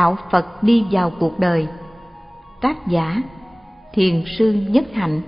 Đạo Phật đi vào cuộc đời. Tác giả Thiền sư Nhất Hạnh.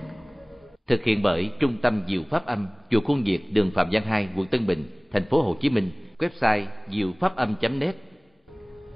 Thực hiện bởi Trung tâm Diệu Pháp Âm Chùa Khuôn Việt, đường Phạm Văn Hai, quận Tân Bình, thành phố Hồ Chí Minh. Website diệu pháp âm.net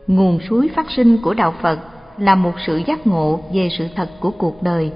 Nguồn suối phát sinh của Đạo Phật là một sự giác ngộ về sự thật của cuộc đời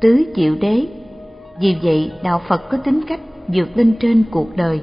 Tứ diệu đế. Vì vậy Đạo Phật có tính cách vượt lên trên cuộc đời.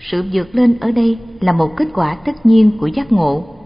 Sự vượt lên ở đây là một kết quả tất nhiên của giác ngộ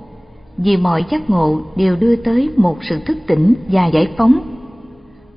vì mọi giác ngộ đều đưa tới một sự thức tỉnh và giải phóng.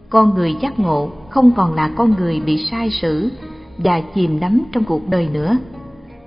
Con người giác ngộ không còn là con người bị sai sử và chìm đắm trong cuộc đời nữa.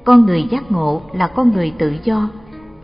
Con người giác ngộ là con người tự do,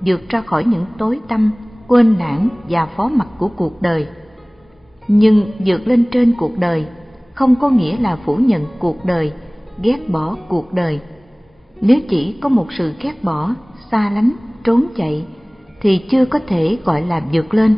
vượt ra khỏi những tối tâm quên lãng và phó mặc của cuộc đời. Nhưng vượt lên trên cuộc đời không có nghĩa là phủ nhận cuộc đời, ghét bỏ cuộc đời. Nếu chỉ có một sự ghét bỏ, xa lánh, trốn chạy thì chưa có thể gọi là vượt lên.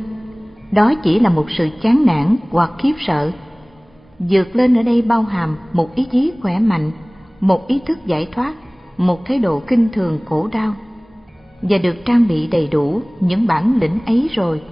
Đó chỉ là một sự chán nản hoặc khiếp sợ. Vượt lên ở đây bao hàm một ý chí khỏe mạnh, một ý thức giải thoát, một thái độ kinh thường khổ đau. Và được trang bị đầy đủ những bản lĩnh ấy rồi,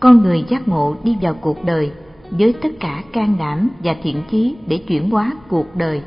con người giác ngộ đi vào cuộc đời với tất cả can đảm và thiện chí để chuyển hóa cuộc đời.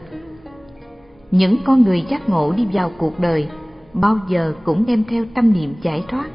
Những con người giác ngộ đi vào cuộc đời bao giờ cũng đem theo tâm niệm giải thoát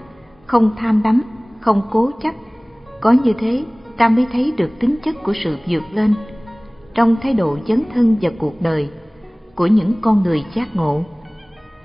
không tham đắm, không cố chấp. Có như thế, ta mới thấy được tính chất của sự vượt lên trong thái độ dấn thân vào cuộc đời của những con người giác ngộ.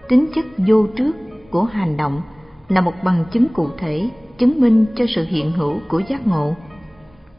Tính chất vô trước của hành động là một bằng chứng cụ thể chứng minh cho sự hiện hữu của giác ngộ.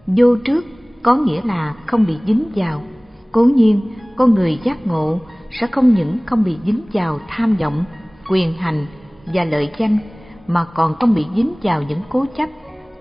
Vô trước có nghĩa là không bị dính vào. Cố nhiên, con người giác ngộ sẽ không những không bị dính vào tham vọng, quyền hành và lợi danh mà còn không bị dính vào những cố chấp,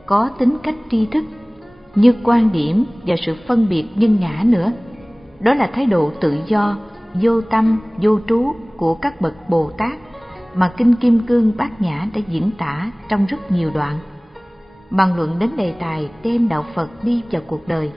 có tính cách tri thức, như quan điểm và sự phân biệt nhân ngã nữa. Đó là thái độ tự do, vô tâm, vô trú của các bậc bồ tát mà kinh kim cương bát nhã đã diễn tả trong rất nhiều đoạn. Bàn luận đến đề tài đem đạo phật đi vào cuộc đời,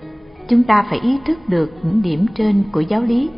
chúng ta phải ý thức được những điểm trên của giáo lý,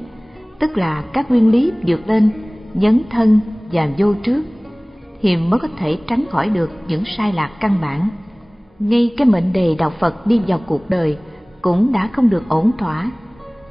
tức là các nguyên lý vượt lên nhấn thân và vô trước thì mới có thể tránh khỏi được những sai lạc căn bản. Ngay cái mệnh đề đạo phật đi vào cuộc đời cũng đã không được ổn thỏa.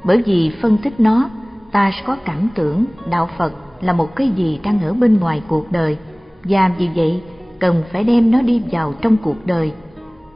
Bởi vì phân tích nó, ta sẽ có cảm tưởng đạo phật là một cái gì đang ở bên ngoài cuộc đời. Và vì vậy, cần phải đem nó đi vào trong cuộc đời.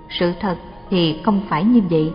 Sự thật thì không phải như vậy.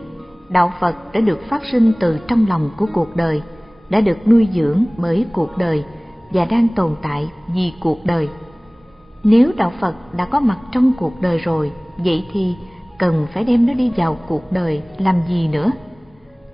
Đạo phật đã được phát sinh từ trong lòng của cuộc đời, đã được nuôi dưỡng bởi cuộc đời và đang tồn tại vì cuộc đời nếu đạo phật đã có mặt trong cuộc đời rồi, vậy thì cần phải đem nó đi vào cuộc đời làm gì nữa?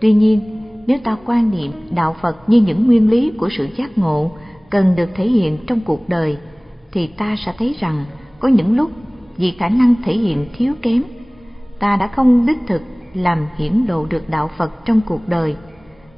Tuy nhiên, nếu ta quan niệm đạo phật như những nguyên lý của sự giác ngộ cần được thể hiện trong cuộc đời, thì ta sẽ thấy rằng có những lúc vì khả năng thể hiện thiếu kém, ta đã không đích thực làm hiển lộ được đạo phật trong cuộc đời,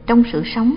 trong sự sống.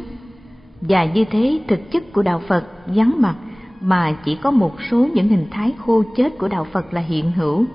Và như thế thực chất của đạo phật vắng mặt mà chỉ có một số những hình thái khô chết của đạo phật là hiện hữu.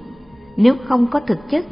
Nếu không có thực chất,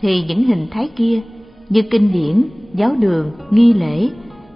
thì những hình thái kia, như kinh điển, giáo đường, nghi lễ,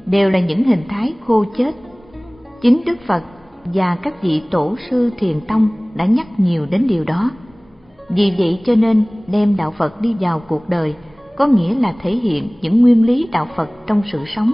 đều là những hình thái khô chết. Chính đức phật và các vị tổ sư thiền tông đã nhắc nhiều đến điều đó. Vì vậy cho nên đem đạo phật đi vào cuộc đời có nghĩa là thể hiện những nguyên lý đạo phật trong sự sống,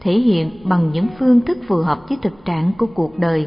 thể hiện bằng những phương thức phù hợp với thực trạng của cuộc đời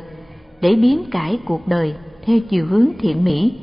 để biến cải cuộc đời theo chiều hướng thiện mỹ.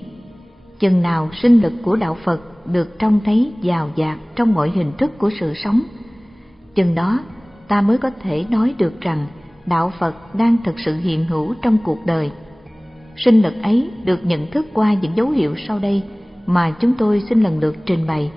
Chừng nào sinh lực của đạo phật được trông thấy giàu dạt trong mọi hình thức của sự sống, chừng đó ta mới có thể nói được rằng đạo phật đang thực sự hiện hữu trong cuộc đời. Sinh lực ấy được nhận thức qua những dấu hiệu sau đây mà chúng tôi xin lần lượt trình bày.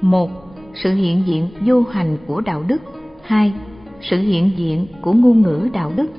Một, sự hiện diện vô hành của đạo đức. Hai, sự hiện diện của ngôn ngữ đạo đức.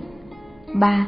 Ba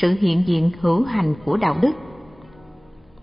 sự hiện diện hữu hành của đạo đức.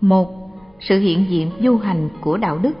Một, sự hiện diện vô hành của đạo đức,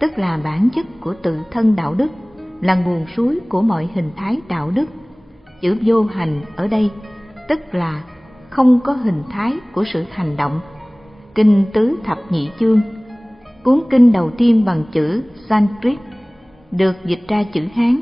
tức là bản chất của tự thân đạo đức, là nguồn suối của mọi hình thái đạo đức. Chữ vô hành ở đây, tức là không có hình thái của sự hành động. Kinh tứ thập nhị chương, cuốn kinh đầu tiên bằng chữ sanskrit, được dịch ra chữ hán.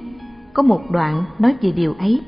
Có một đoạn nói về điều ấy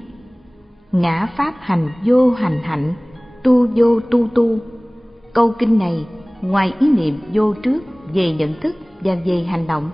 ngã pháp hành vô hành hạnh, tu vô tu tu. Câu kinh này, ngoài ý niệm vô trước, về nhận thức và về hành động,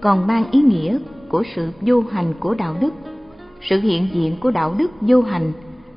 còn mang ý nghĩa của sự vô hành của đạo đức. Sự hiện diện của đạo đức vô hành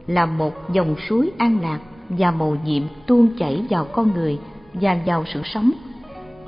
là một dòng suối an lạc và mầu nhiệm tuôn chảy vào con người và vào sự sống.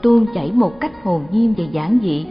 Tuôn chảy một cách hồn nhiên và giản dị,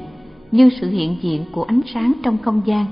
như sự hiện diện của ánh sáng trong không gian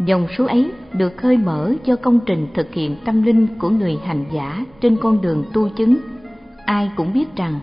dòng số ấy được khơi mở cho công trình thực hiện tâm linh của người hành giả trên con đường tu chứng. Ai cũng biết rằng,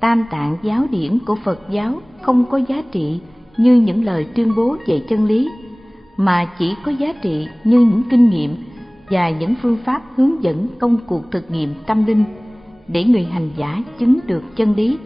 tam tạng giáo điển của phật giáo không có giá trị như những lời tuyên bố về chân lý, mà chỉ có giá trị như những kinh nghiệm và những phương pháp hướng dẫn công cuộc thực nghiệm tâm linh để người hành giả chứng được chân lý.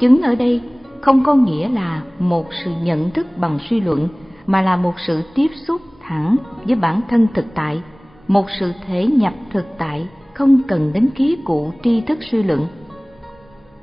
Chứng ở đây không có nghĩa là một sự nhận thức bằng suy luận mà là một sự tiếp xúc thẳng với bản thân thực tại, một sự thể nhập thực tại không cần đến ký cụ tri thức suy luận.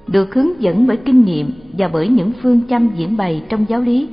Được hướng dẫn bởi kinh nghiệm và bởi những phương châm diễn bày trong giáo lý,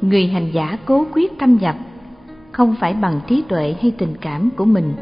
người hành giả cố quyết thâm nhập không phải bằng trí tuệ hay tình cảm của mình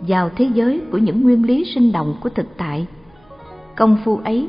vào thế giới của những nguyên lý sinh động của thực tại. Công phu ấy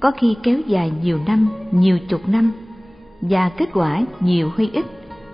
có khi kéo dài nhiều năm, nhiều chục năm và kết quả nhiều hay ít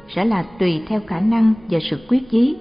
sẽ là tùy theo khả năng và sự quyết chí.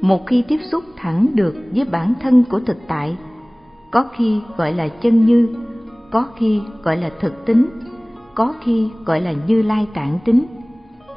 Một khi tiếp xúc thẳng được với bản thân của thực tại, có khi gọi là chân như, có khi gọi là thực tính, có khi gọi là như lai tạng tính,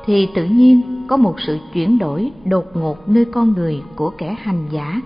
thì tự nhiên có một sự chuyển đổi đột ngột nơi con người của kẻ hành giả.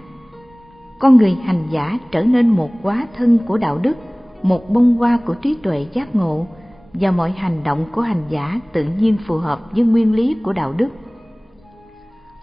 Con người hành giả trở nên một quá thân của đạo đức, một bông hoa của trí tuệ giác ngộ và mọi hành động của hành giả tự nhiên phù hợp với nguyên lý của đạo đức.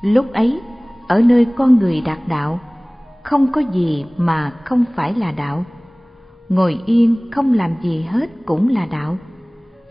Lúc ấy, ở nơi con người đạt đạo, không có gì mà không phải là đạo. Ngồi yên không làm gì hết cũng là đạo.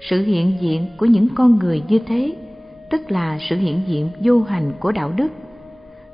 Sự hiện diện của những con người như thế, tức là sự hiện diện vô hành của đạo đức.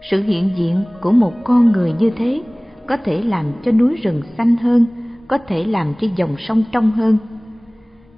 Sự hiện diện của một con người như thế có thể làm cho núi rừng xanh hơn, có thể làm cho dòng sông trong hơn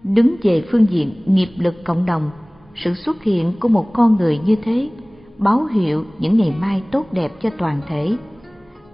đứng về phương diện nghiệp lực cộng đồng. Sự xuất hiện của một con người như thế báo hiệu những ngày mai tốt đẹp cho toàn thể.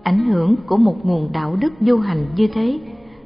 Ảnh hưởng của một nguồn đạo đức vô hành như thế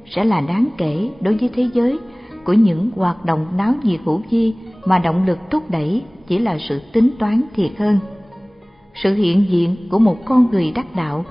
sẽ là đáng kể đối với thế giới của những hoạt động náo nhiệt hữu vi mà động lực thúc đẩy chỉ là sự tính toán thiệt hơn. Sự hiện diện của một con người đắc đạo,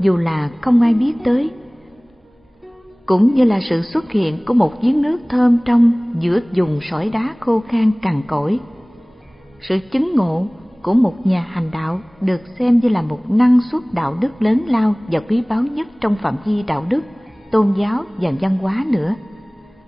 dù là không ai biết tới cũng như là sự xuất hiện của một giếng nước thơm trong giữa vùng sỏi đá khô khan cằn cỗi. Sự chứng ngộ của một nhà hành đạo được xem như là một năng suất đạo đức lớn lao và quý báu nhất trong phạm vi đạo đức, tôn giáo và văn hóa nữa.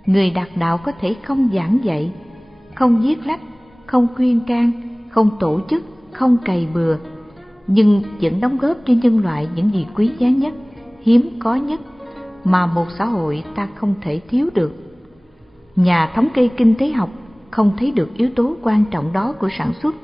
Người đạt đạo có thể không giảng dạy, không viết lách, không khuyên can, không tổ chức, không cày bừa, nhưng vẫn đóng góp cho nhân loại những gì quý giá nhất, hiếm có nhất mà một xã hội ta không thể thiếu được. Nhà thống kê kinh tế học không thấy được yếu tố quan trọng đó của sản xuất.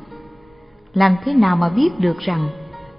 Làm thế nào mà biết được rằng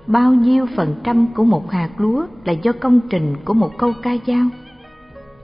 bao nhiêu phần trăm của một hạt lúa là do công trình của một câu ca dao?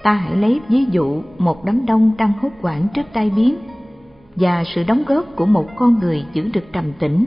Ta hãy lấy ví dụ một đám đông đang hốt quản trước tai biến và sự đóng góp của một con người giữ được trầm tĩnh.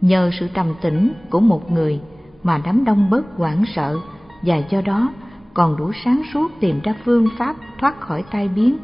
Nhờ sự trầm tĩnh của một người mà đám đông bớt hoảng sợ và do đó còn đủ sáng suốt tìm ra phương pháp thoát khỏi tai biến.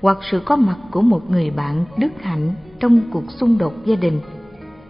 Hoặc sự có mặt của một người bạn đức hạnh trong cuộc xung đột gia đình.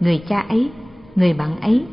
Người cha ấy, người bạn ấy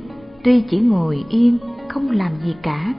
tuy chỉ ngồi yên, không làm gì cả,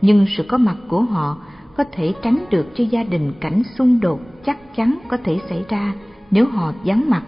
nhưng sự có mặt của họ có thể tránh được cho gia đình cảnh xung đột chắc chắn có thể xảy ra nếu họ vắng mặt.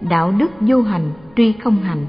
Đạo đức vô hành tuy không hành,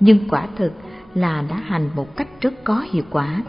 nhưng quả thực là đã hành một cách rất có hiệu quả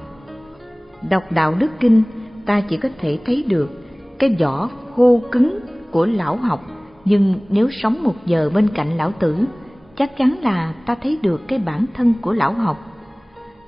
đọc đạo đức kinh, ta chỉ có thể thấy được cái vỏ khô cứng của lão học. Nhưng nếu sống một giờ bên cạnh lão tử, chắc chắn là ta thấy được cái bản thân của lão học.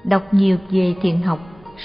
Đọc nhiều về thiền học,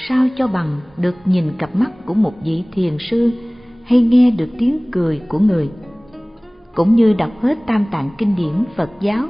sao cho bằng được nhìn cặp mắt của một vị thiền sư hay nghe được tiếng cười của người? Cũng như đọc hết tam tạng kinh điển phật giáo,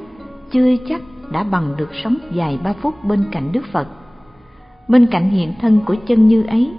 chưa chắc đã bằng được sống dài ba phút bên cạnh đức phật bên cạnh hiện thân của chân như ấy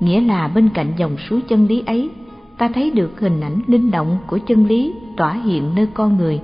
nghĩa là bên cạnh dòng suối chân lý ấy ta thấy được hình ảnh linh động của chân lý tỏa hiện nơi con người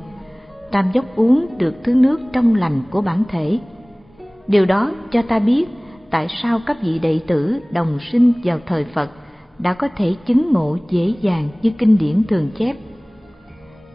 tam dốc uống được thứ nước trong lành của bản thể điều đó cho ta biết tại sao các vị đệ tử đồng sinh vào thời Phật đã có thể chứng ngộ dễ dàng như kinh điển thường chép.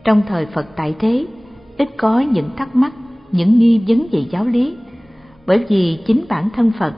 Trong thời Phật tại thế, ít có những thắc mắc, những nghi vấn về giáo lý, bởi vì chính bản thân Phật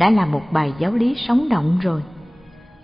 đã là một bài giáo lý sống động rồi.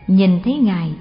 Nhìn thấy Ngài,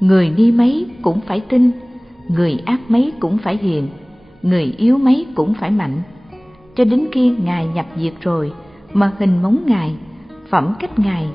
người nghi mấy cũng phải tin, người ác mấy cũng phải hiền, người yếu mấy cũng phải mạnh. Cho đến khi Ngài nhập diệt rồi mà hình móng Ngài, phẩm cách Ngài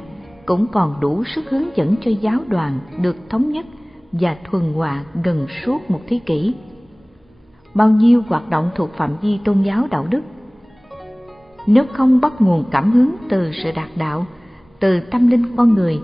cũng còn đủ sức hướng dẫn cho giáo đoàn được thống nhất và thuần hòa gần suốt một thế kỷ. Bao nhiêu hoạt động thuộc phạm vi tôn giáo đạo đức nếu không bắt nguồn cảm hứng từ sự đạt đạo, từ tâm linh con người,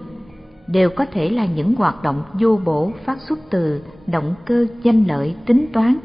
đều có thể là những hoạt động vô bổ phát xuất từ động cơ danh lợi tính toán.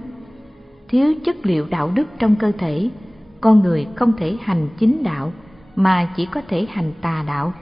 Thiếu chất liệu đạo đức trong cơ thể, con người không thể hành chính đạo mà chỉ có thể hành tà đạo.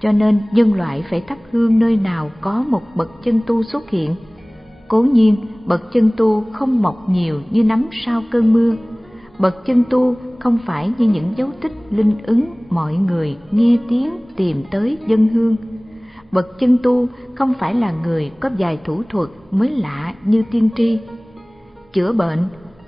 Cho nên nhân loại phải thắp hương nơi nào có một bậc chân tu xuất hiện. Cố nhiên, bậc chân tu không mọc nhiều như nắm sau cơn mưa, bậc chân tu không phải như những dấu tích linh ứng mọi người nghe tiếng tìm tới dân hương. Bậc chân tu không phải là người có vài thủ thuật mới lạ như tiên tri. Chữa bệnh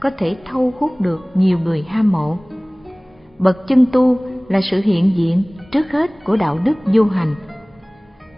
có thể thâu hút được nhiều người ham mộ. Bậc chân tu là sự hiện diện trước hết của đạo đức du hành.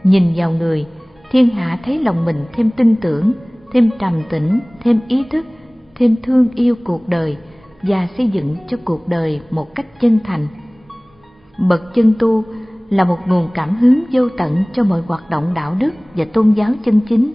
Nhìn vào người, thiên hạ thấy lòng mình thêm tin tưởng, thêm trầm tĩnh, thêm ý thức, thêm thương yêu cuộc đời và xây dựng cho cuộc đời một cách chân thành. Bậc chân tu là một nguồn cảm hứng vô tận cho mọi hoạt động đạo đức và tôn giáo chân chính.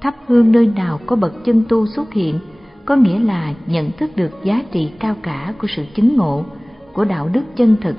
Thắp hương nơi nào có bậc chân tu xuất hiện có nghĩa là nhận thức được giá trị cao cả của sự chứng ngộ, của đạo đức chân thực.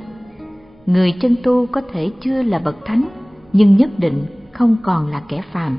Người chân tu có thể chưa là bậc thánh, nhưng nhất định không còn là kẻ phàm.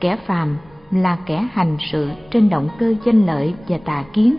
Kẻ phàm là kẻ hành sự trên động cơ danh lợi và tà kiến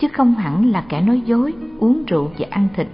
chứ không hẳn là kẻ nói dối, uống rượu và ăn thịt.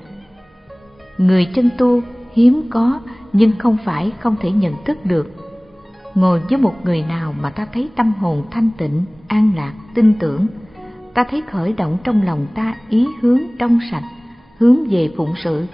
Người chân tu hiếm có nhưng không phải không thể nhận thức được. Ngồi với một người nào mà ta thấy tâm hồn thanh tịnh, an lạc, tin tưởng, ta thấy khởi động trong lòng ta ý hướng trong sạch, hướng về phụng sự,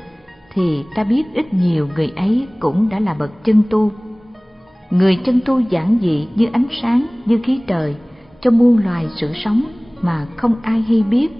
thì ta biết ít nhiều người ấy cũng đã là bậc chân tu. Người chân tu giản dị như ánh sáng, như khí trời, cho muôn loài sự sống mà không ai hay biết.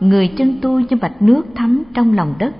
Người chân tu như bạch nước thấm trong lòng đất,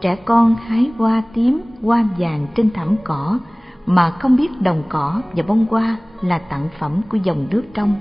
trẻ con hái hoa tím, hoa vàng trên thảm cỏ mà không biết đồng cỏ và bông hoa là tặng phẩm của dòng nước trong.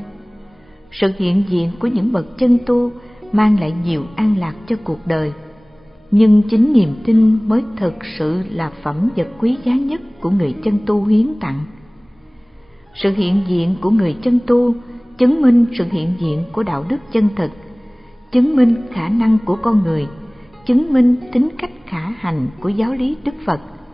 Sự hiện diện của những bậc chân tu mang lại nhiều an lạc cho cuộc đời. Nhưng chính niềm tin mới thực sự là phẩm vật quý giá nhất của người chân tu hiến tặng. Sự hiện diện của người chân tu chứng minh sự hiện diện của đạo đức chân thực, chứng minh khả năng của con người, chứng minh tính cách khả hành của giáo lý Đức Phật,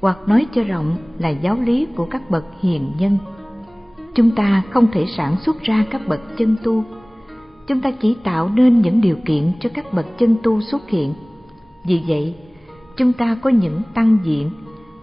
hoặc nói cho rộng là giáo lý của các bậc hiền nhân. Chúng ta không thể sản xuất ra các bậc chân tu, chúng ta chỉ tạo nên những điều kiện cho các bậc chân tu xuất hiện. Vì vậy, chúng ta có những tăng diện,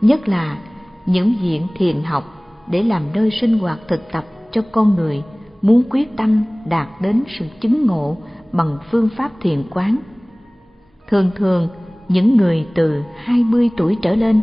nhất là những diện thiền học để làm nơi sinh hoạt thực tập cho con người muốn quyết tâm đạt đến sự chứng ngộ bằng phương pháp thiền quán. Thường thường, những người từ 20 tuổi trở lên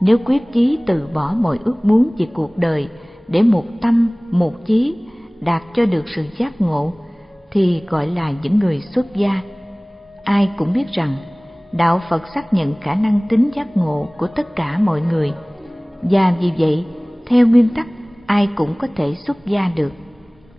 nếu quyết chí từ bỏ mọi ước muốn về cuộc đời để một tâm, một chí đạt cho được sự giác ngộ thì gọi là những người xuất gia. Ai cũng biết rằng đạo Phật xác nhận khả năng tính giác ngộ của tất cả mọi người và vì vậy theo nguyên tắc ai cũng có thể xuất gia được.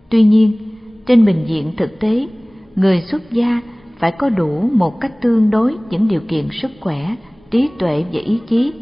Tuy nhiên, trên bình diện thực tế, người xuất gia phải có đủ một cách tương đối những điều kiện sức khỏe, trí tuệ và ý chí.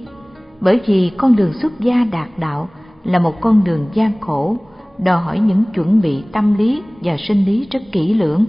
Bởi vì con đường xuất gia đạt đạo là một con đường gian khổ, đòi hỏi những chuẩn bị tâm lý và sinh lý rất kỹ lưỡng.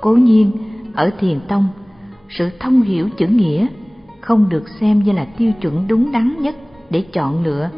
Cố nhiên, ở thiền tông, sự thông hiểu chữ nghĩa không được xem như là tiêu chuẩn đúng đắn nhất để chọn lựa.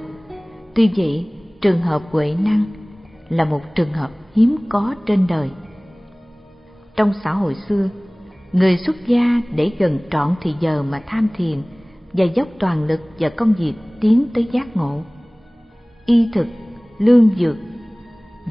Tuy vậy, trường hợp huệ năng là một trường hợp hiếm có trên đời. Trong xã hội xưa, người xuất gia để gần trọn thì giờ mà tham thiền và dốc toàn lực vào công việc tiến tới giác ngộ. Y thực, lương dược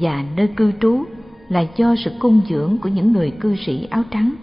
và nơi cư trú là do sự cung dưỡng của những người cư sĩ áo trắng.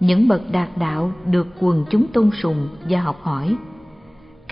những bậc đạt đạo được quần chúng tôn sùng và học hỏi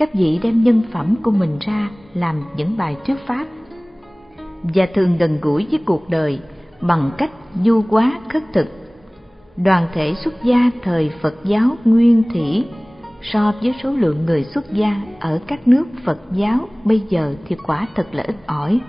các vị đem nhân phẩm của mình ra làm những bài thuyết pháp. Và thường gần gũi với cuộc đời bằng cách du quá khất thực. Đoàn thể xuất gia thời phật giáo nguyên thủy so với số lượng người xuất gia ở các nước phật giáo bây giờ thì quả thật là ít ỏi.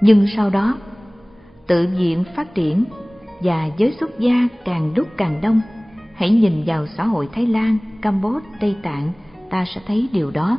Nhưng sau đó, tự viện phát triển và giới xuất gia càng lúc càng đông, hãy nhìn vào xã hội thái lan, campuchia, tây tạng ta sẽ thấy điều đó.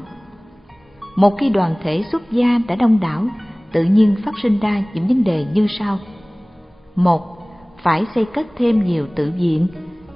Một khi đoàn thể xuất gia đã đông đảo, tự nhiên phát sinh ra những vấn đề như sau. Một, phải xây cất thêm nhiều tự viện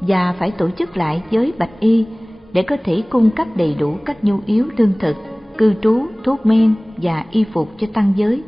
và phải tổ chức lại giới bạch y để có thể cung cấp đầy đủ các nhu yếu lương thực, cư trú, thuốc men và y phục cho tăng giới.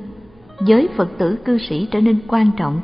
Giới phật tử cư sĩ trở nên quan trọng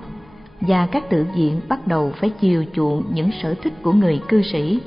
và các tự viện bắt đầu phải chiều chuộng những sở thích của người cư sĩ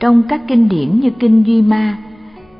trong các kinh điển như kinh duy ma,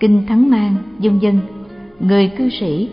kinh thắng mang, vân vân. Người cư sĩ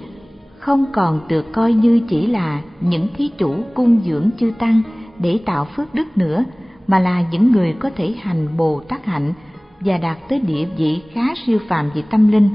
không còn được coi như chỉ là những thí chủ cung dưỡng chư tăng để tạo phước đức nữa, mà là những người có thể hành bồ tát hạnh và đạt tới địa vị khá siêu phàm về tâm linh.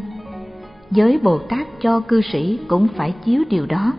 Giới bồ tát cho cư sĩ cũng phải chiếu điều đó,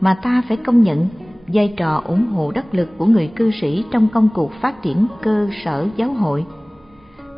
mà ta phải công nhận vai trò ủng hộ đắc lực của người cư sĩ trong công cuộc phát triển cơ sở giáo hội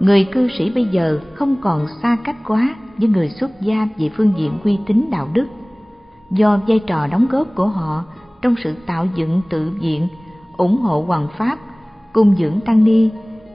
người cư sĩ bây giờ không còn xa cách quá với người xuất gia về phương diện uy tín đạo đức. Do vai trò đóng góp của họ trong sự tạo dựng tự viện, ủng hộ hoàng pháp, cung dưỡng tăng ni,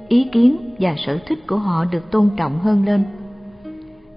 ý kiến và sở thích của họ được tôn trọng hơn lên.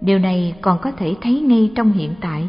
Điều này còn có thể thấy ngay trong hiện tại,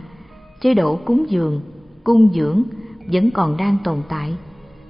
chế độ cúng dường, cung dưỡng vẫn còn đang tồn tại,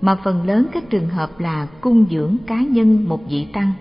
mà phần lớn các trường hợp là cung dưỡng cá nhân một vị tăng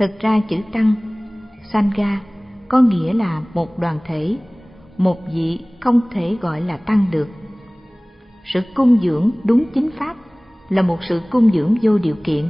thực ra chữ tăng, sangha, có nghĩa là một đoàn thể, một vị không thể gọi là tăng được. Sự cung dưỡng đúng chính pháp là một sự cung dưỡng vô điều kiện.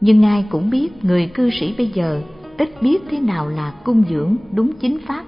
Nhưng ai cũng biết người cư sĩ bây giờ ít biết thế nào là cung dưỡng đúng chính pháp.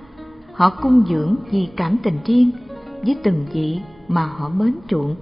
Họ cung dưỡng vì cảm tình riêng với từng vị mà họ mến chuộng.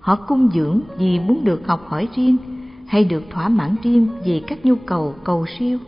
Họ cung dưỡng vì muốn được học hỏi riêng hay được thỏa mãn riêng về các nhu cầu cầu siêu,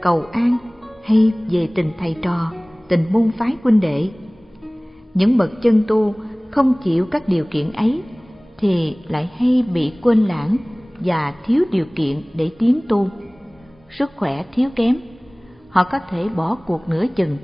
cầu an hay về tình thầy trò, tình môn phái huynh đệ. Những bậc chân tu không chịu các điều kiện ấy thì lại hay bị quên lãng và thiếu điều kiện để tiến tu. Sức khỏe thiếu kém, họ có thể bỏ cuộc nửa chừng.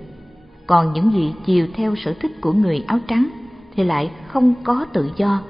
Còn những vị chiều theo sở thích của người áo trắng thì lại không có tự do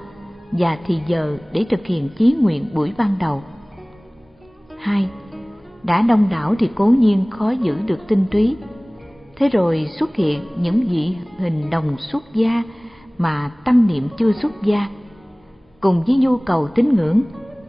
và thì giờ để thực hiện chí nguyện buổi ban đầu. 2. Đã đông đảo thì cố nhiên khó giữ được tinh túy. Thế rồi xuất hiện những vị hình đồng xuất gia mà tâm niệm chưa xuất gia, cùng với nhu cầu tín ngưỡng,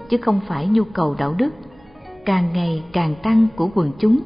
chứ không phải nhu cầu đạo đức, càng ngày càng tăng của quần chúng,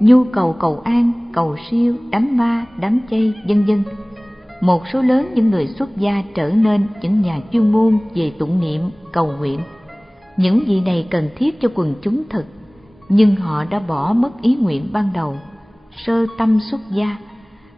nhu cầu cầu an, cầu siêu, đám ma, đám chay, vân vân một số lớn những người xuất gia trở nên những nhà chuyên môn về tụng niệm, cầu nguyện. Những vị này cần thiết cho quần chúng thực nhưng họ đã bỏ mất ý nguyện ban đầu. Sơ tâm xuất gia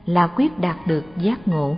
là quyết đạt được giác ngộ.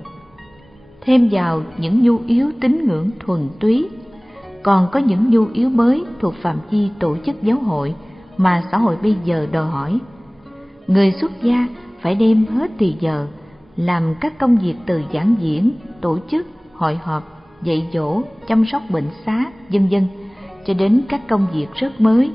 Thêm vào những nhu yếu tín ngưỡng thuần túy, còn có những nhu yếu mới thuộc phạm vi tổ chức giáo hội mà xã hội bây giờ đòi hỏi. Người xuất gia phải đem hết thì giờ làm các công việc từ giảng diễn, tổ chức, hội họp, dạy dỗ, chăm sóc bệnh xá, vân dân, cho đến các công việc rất mới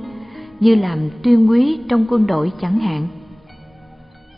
như làm tuyên quý trong quân đội chẳng hạn.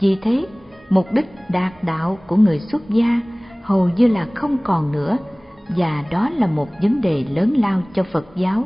Vì thế, mục đích đạt đạo của người xuất gia hầu như là không còn nữa và đó là một vấn đề lớn lao cho Phật giáo.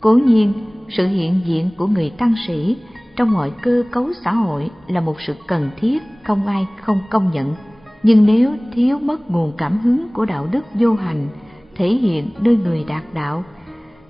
Cố nhiên, sự hiện diện của người tăng sĩ trong mọi cơ cấu xã hội là một sự cần thiết, không ai không công nhận. Nhưng nếu thiếu mất nguồn cảm hứng của đạo đức vô hành, thể hiện nơi người đạt đạo,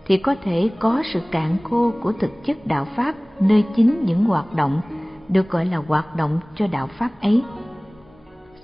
thì có thể có sự cạn khô của thực chất đạo pháp nơi chính những hoạt động được gọi là hoạt động cho đạo pháp ấy.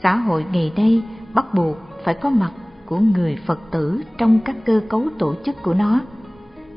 Xã hội ngày nay bắt buộc phải có mặt của người phật tử trong các cơ cấu tổ chức của nó.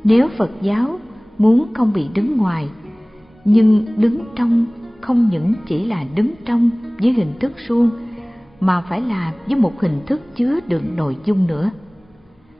Nếu phật giáo muốn không bị đứng ngoài nhưng đứng trong không những chỉ là đứng trong với hình thức suông, mà phải là với một hình thức chứa đựng nội dung nữa.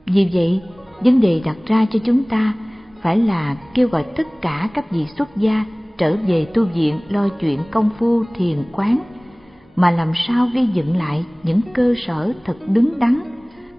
Vì vậy, vấn đề đặt ra cho chúng ta phải là kêu gọi tất cả các vị xuất gia trở về tu viện lo chuyện công phu thiền quán, mà làm sao gây dựng lại những cơ sở thật đứng đắn,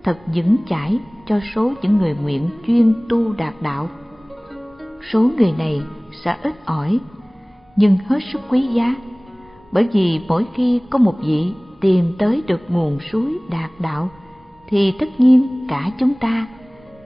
thật vững chãi cho số những người nguyện chuyên tu đạt đạo số người này sẽ ít ỏi, nhưng hết sức quý giá, bởi vì mỗi khi có một vị tìm tới được nguồn suối đạt đạo, thì tất nhiên cả chúng ta,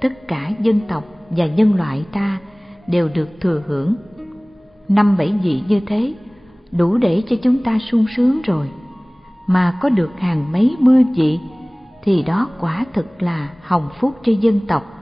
tất cả dân tộc và nhân loại ta đều được thừa hưởng. Năm bảy vị như thế đủ để cho chúng ta sung sướng rồi. Mà có được hàng mấy mươi vị thì đó quả thực là hồng phúc cho dân tộc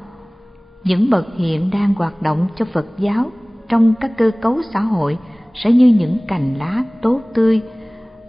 những bậc hiện đang hoạt động cho phật giáo trong các cơ cấu xã hội sẽ như những cành lá tốt tươi,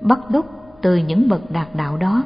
bắt đúc từ những bậc đạt đạo đó,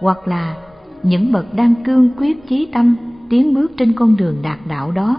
hoặc là những bậc đang cương quyết chí tâm tiến bước trên con đường đạt đạo đó.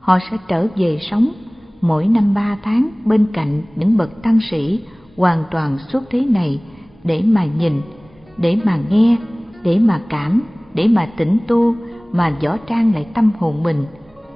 Họ sẽ trở về sống mỗi năm ba tháng bên cạnh những bậc tăng sĩ hoàn toàn xuất thế này để mà nhìn, để mà nghe, để mà cảm, để mà tĩnh tu mà võ trang lại tâm hồn mình,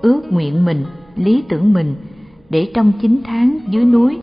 ước nguyện mình, lý tưởng mình, để trong chín tháng dưới núi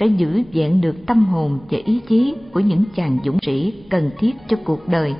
sẽ giữ vẹn được tâm hồn và ý chí của những chàng dũng sĩ cần thiết cho cuộc đời.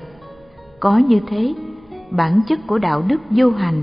Có như thế, bản chất của đạo đức vô hành,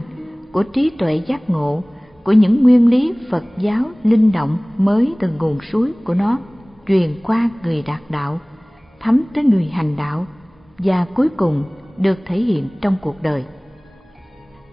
của trí tuệ giác ngộ, của những nguyên lý phật giáo linh động mới từ nguồn suối của nó truyền qua người đạt đạo, thấm tới người hành đạo và cuối cùng được thể hiện trong cuộc đời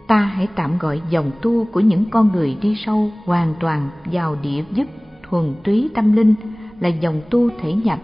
ta hãy tạm gọi dòng tu của những con người đi sâu hoàn toàn vào địa dứt thuần túy tâm linh là dòng tu thể nhập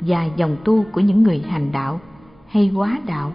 và dòng tu của những người hành đạo hay quá đạo.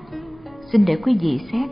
Xin để quý vị xét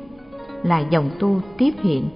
là dòng tu tiếp hiện.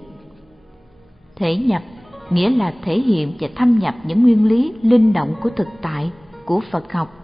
Thể nhập nghĩa là thể hiện và thâm nhập những nguyên lý linh động của thực tại của phật học.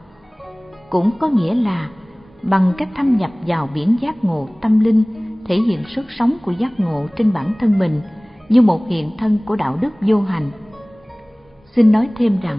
Cũng có nghĩa là bằng cách thâm nhập vào biển giác ngộ tâm linh thể hiện sức sống của giác ngộ trên bản thân mình như một hiện thân của đạo đức vô hành. Xin nói thêm rằng,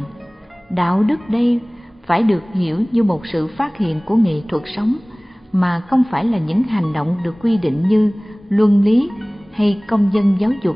đạo đức đây phải được hiểu như một sự phát hiện của nghệ thuật sống mà không phải là những hành động được quy định như luân lý hay công dân giáo dục.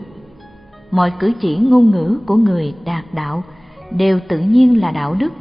Mọi cử chỉ ngôn ngữ của người đạt đạo đều tự nhiên là đạo đức,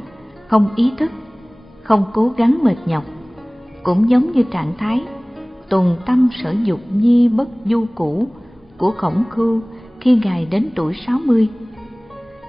không ý thức, không cố gắng mệt nhọc, cũng giống như trạng thái tùng tâm sở dục nhi bất du cũ của khổng khưu khi ngài đến tuổi sáu mươi.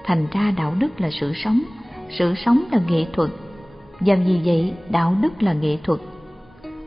Thành ra đạo đức là sự sống sự sống là nghệ thuật. Và vì vậy, đạo đức là nghệ thuật.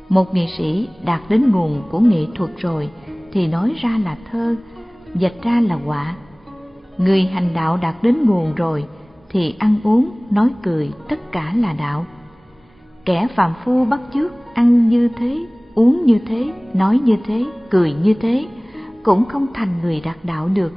Một nghệ sĩ đạt đến nguồn của nghệ thuật rồi thì nói ra là thơ dạch ra là họa người hành đạo đạt đến nguồn rồi thì ăn uống, nói cười, tất cả là đạo. Kẻ phàm phu bắt chước ăn như thế uống như thế, nói như thế, cười như thế, cũng không thành người đạt đạo được.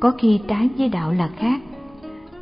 Có khi trái với đạo là khác.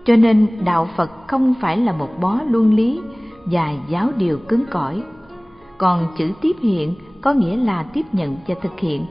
Cho nên đạo phật không phải là một bó luân lý và giáo điều cứng cỏi. Còn chữ tiếp hiện có nghĩa là tiếp nhận và thực hiện.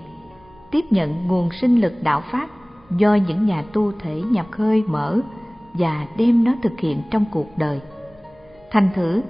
Tiếp nhận nguồn sinh lực đạo pháp do những nhà tu thể nhập hơi mở và đem nó thực hiện trong cuộc đời. Thành thử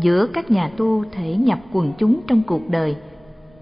giữa các nhà tu thể nhập quần chúng trong cuộc đời.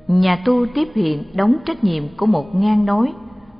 Nhà tu tiếp hiện đóng trách nhiệm của một ngang nói,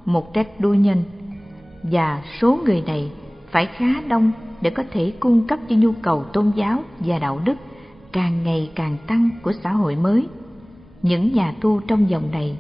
một trách đuôi nhân. Và số người này phải khá đông để có thể cung cấp cho nhu cầu tôn giáo và đạo đức càng ngày càng tăng của xã hội mới. Những nhà tu trong dòng này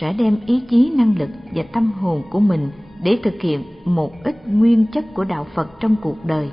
sẽ đem ý chí năng lực và tâm hồn của mình để thực hiện một ít nguyên chất của đạo phật trong cuộc đời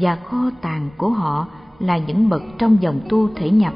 và kho tàng của họ là những bậc trong dòng tu thể nhập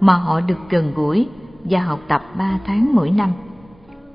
mà họ được gần gũi và học tập ba tháng mỗi năm.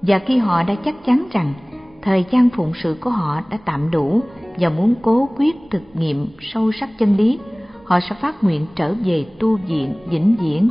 Và khi họ đã chắc chắn rằng thời gian phụng sự của họ đã tạm đủ và muốn cố quyết thực nghiệm sâu sắc chân lý, họ sẽ phát nguyện trở về tu viện, vĩnh viễn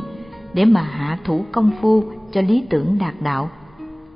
để mà hạ thủ công phu cho lý tưởng đạt đạo.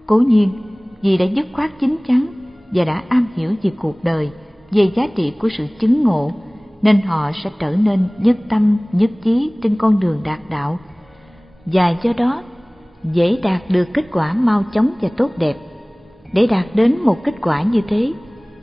Cố nhiên, vì đã dứt khoát chính chắn và đã am hiểu về cuộc đời, về giá trị của sự chứng ngộ nên họ sẽ trở nên nhất tâm nhất trí trên con đường đạt đạo. Và do đó dễ đạt được kết quả mau chóng và tốt đẹp. Để đạt đến một kết quả như thế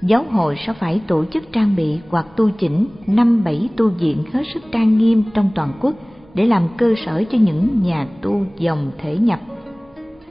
giáo hội sẽ phải tổ chức trang bị hoặc tu chỉnh năm bảy tu viện hết sức trang nghiêm trong toàn quốc để làm cơ sở cho những nhà tu dòng thể nhập.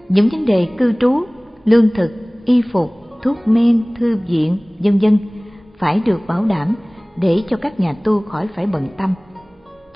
Những vấn đề cư trú lương thực y phục thuốc men, thư viện, vân vân phải được bảo đảm để cho các nhà tu khỏi phải bận tâm.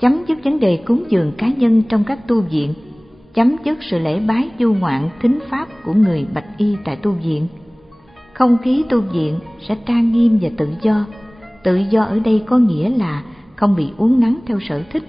Chấm dứt vấn đề cúng dường cá nhân trong các tu viện, chấm dứt sự lễ bái du ngoạn thính pháp của người bạch y tại tu viện. Không khí tu viện sẽ trang nghiêm và tự do. Tự do ở đây có nghĩa là không bị uốn nắn theo sở thích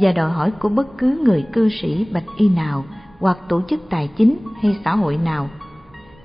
và đòi hỏi của bất cứ người cư sĩ bạch y nào hoặc tổ chức tài chính hay xã hội nào.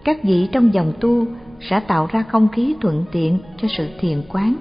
Các vị trong dòng tu sẽ tạo ra không khí thuận tiện cho sự thiền quán.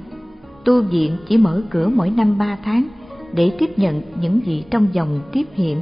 Tu viện chỉ mở cửa mỗi năm ba tháng để tiếp nhận những vị trong dòng tiếp hiện.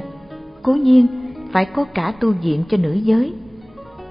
Cố nhiên, phải có cả tu viện cho nữ giới.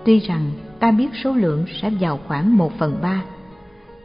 Tuy rằng ta biết số lượng sẽ vào khoảng một phần ba.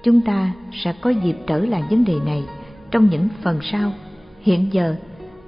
Chúng ta sẽ có dịp trở lại vấn đề này trong những phần sau. Hiện giờ,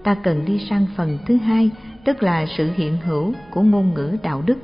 ta cần đi sang phần thứ hai, tức là sự hiện hữu của ngôn ngữ đạo đức.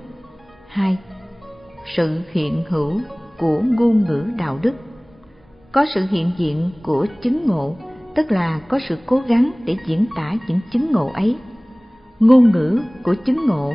Hai, sự hiện hữu của ngôn ngữ đạo đức. Có sự hiện diện của chứng ngộ, tức là có sự cố gắng để diễn tả những chứng ngộ ấy. Ngôn ngữ của chứng ngộ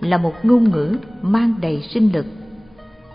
là một ngôn ngữ mang đầy sinh lực,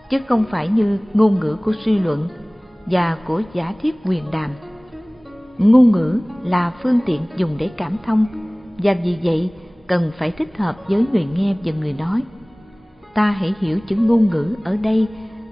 chứ không phải như ngôn ngữ của suy luận và của giả thiết quyền đàm. Ngôn ngữ là phương tiện dùng để cảm thông và vì vậy cần phải thích hợp với người nghe và người nói ta hãy hiểu chữ ngôn ngữ ở đây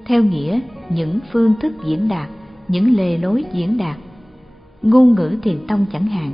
theo nghĩa những phương thức diễn đạt những lề lối diễn đạt. Ngôn ngữ thiền tông chẳng hạn,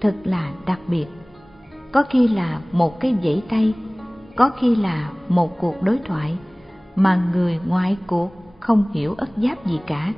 thật là đặc biệt. Có khi là một cái vẫy tay, có khi là một cuộc đối thoại mà người ngoài cuộc không hiểu ất giáp gì cả.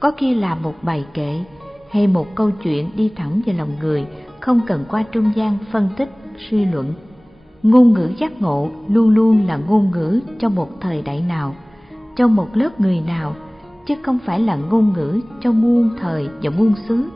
Có khi là một bài kệ hay một câu chuyện đi thẳng vào lòng người không cần qua trung gian phân tích, suy luận. Ngôn ngữ giác ngộ luôn luôn là ngôn ngữ cho một thời đại nào, cho một lớp người nào chứ không phải là ngôn ngữ cho muôn thời và muôn xứ.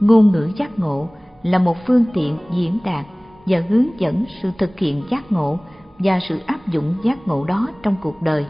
Ngôn ngữ giác ngộ là một phương tiện diễn đạt và hướng dẫn sự thực hiện giác ngộ và sự áp dụng giác ngộ đó trong cuộc đời.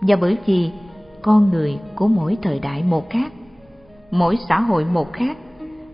Và bởi vì con người của mỗi thời đại một khác, mỗi xã hội một khác,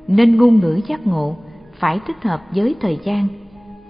nên ngôn ngữ giác ngộ phải thích hợp với thời gian,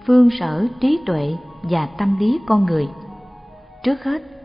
phương sở trí tuệ và tâm lý con người. Trước hết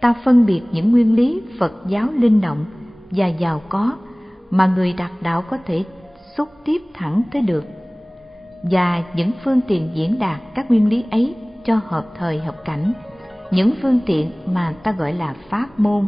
ta phân biệt những nguyên lý phật giáo linh động và giàu có mà người đạt đạo có thể xúc tiếp thẳng tới được. Và những phương tiện diễn đạt các nguyên lý ấy cho hợp thời hợp cảnh. Những phương tiện mà ta gọi là pháp môn,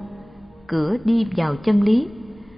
cửa đi vào chân lý,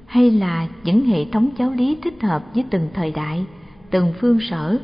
hay là những hệ thống giáo lý thích hợp với từng thời đại, từng phương sở,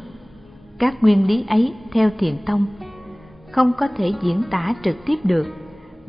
các nguyên lý ấy theo thiền tông, không có thể diễn tả trực tiếp được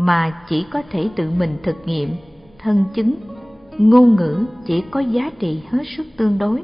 mà chỉ có thể tự mình thực nghiệm thân chứng ngôn ngữ chỉ có giá trị hết sức tương đối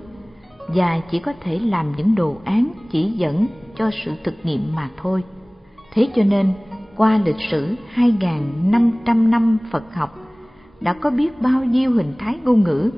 và chỉ có thể làm những đồ án chỉ dẫn cho sự thực nghiệm mà thôi thế cho nên qua lịch sử 2.500 năm Phật học đã có biết bao nhiêu hình thái ngôn ngữ,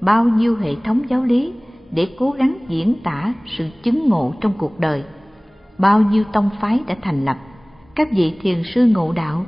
bao nhiêu hệ thống giáo lý để cố gắng diễn tả sự chứng ngộ trong cuộc đời. Bao nhiêu tông phái đã thành lập, các vị thiền sư ngộ đạo,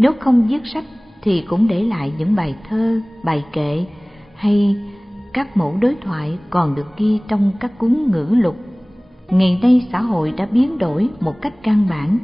nếu không viết sách thì cũng để lại những bài thơ, bài kệ hay các mẫu đối thoại còn được ghi trong các cuốn ngữ lục. Ngày nay xã hội đã biến đổi một cách căn bản.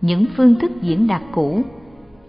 Những phương thức diễn đạt cũ,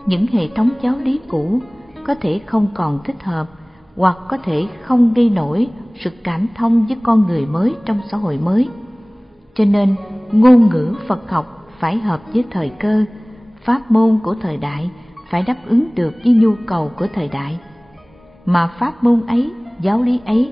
những hệ thống giáo lý cũ có thể không còn thích hợp hoặc có thể không gây nổi sự cảm thông với con người mới trong xã hội mới. Cho nên, ngôn ngữ Phật học phải hợp với thời cơ, pháp môn của thời đại phải đáp ứng được với nhu cầu của thời đại. Mà pháp môn ấy, giáo lý ấy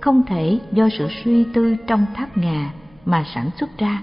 không thể do sự suy tư trong tháp ngà mà sản xuất ra.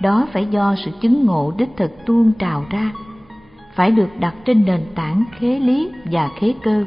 Đó phải do sự chứng ngộ đích thực tuôn trào ra, phải được đặt trên nền tảng khế lý và khế cơ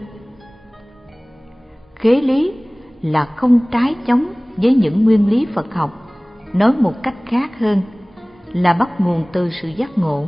khế lý là không trái chống với những nguyên lý Phật học, nói một cách khác hơn là bắt nguồn từ sự giác ngộ.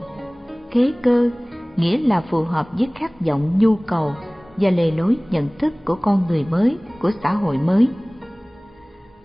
Khế cơ nghĩa là phù hợp với khát vọng nhu cầu và lề lối nhận thức của con người mới, của xã hội mới.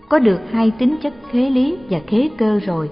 Có được hai tính chất khế lý và khế cơ rồi,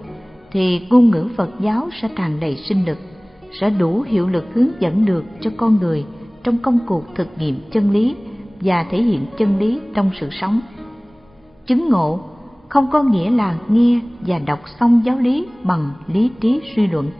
thì ngôn ngữ Phật giáo sẽ tràn đầy sinh lực, sẽ đủ hiệu lực hướng dẫn được cho con người trong công cuộc thực nghiệm chân lý và thể hiện chân lý trong sự sống. Chứng ngộ không có nghĩa là nghe và đọc xong giáo lý bằng lý trí suy luận.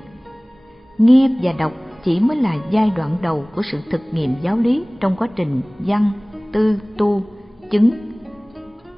Nghe và đọc chỉ mới là giai đoạn đầu của sự thực nghiệm giáo lý trong quá trình văn, tư, tu, chứng,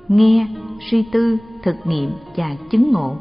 nghe, suy tư, thực nghiệm và chứng ngộ.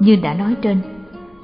Như đã nói trên,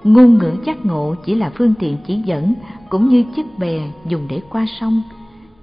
ngôn ngữ giác ngộ chỉ là phương tiện chỉ dẫn cũng như chiếc bè dùng để qua sông.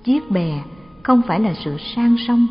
Chiếc bè không phải là sự sang sông,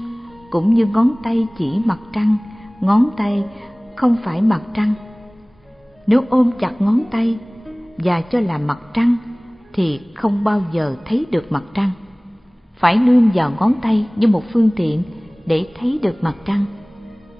cũng như ngón tay chỉ mặt trăng, ngón tay không phải mặt trăng. Nếu ôm chặt ngón tay và cho là mặt trăng thì không bao giờ thấy được mặt trăng. Phải nương vào ngón tay như một phương tiện để thấy được mặt trăng.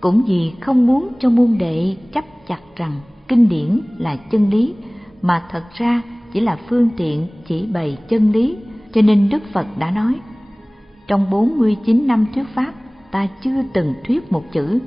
Cũng vì không muốn cho môn đệ chấp chặt rằng kinh điển là chân lý, mà thật ra chỉ là phương tiện chỉ bày chân lý, cho nên Đức Phật đã nói, trong 49 năm thuyết pháp, ta chưa từng thuyết một chữ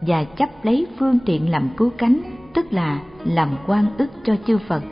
và chấp lấy phương tiện làm cứu cánh, tức là làm quan ức cho chư Phật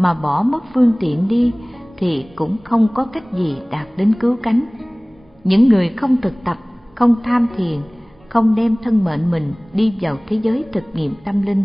mà bỏ mất phương tiện đi thì cũng không có cách gì đạt đến cứu cánh. Những người không thực tập, không tham thiền, không đem thân mệnh mình đi vào thế giới thực nghiệm tâm linh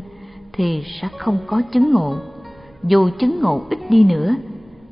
thì sẽ không có chứng ngộ. Dù chứng ngộ ít đi nữa,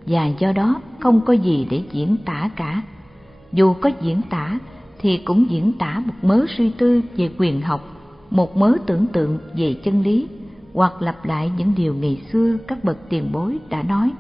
và do đó không có gì để diễn tả cả. Dù có diễn tả thì cũng diễn tả một mớ suy tư về quyền học, một mớ tưởng tượng về chân lý hoặc lặp lại những điều ngày xưa các bậc tiền bối đã nói.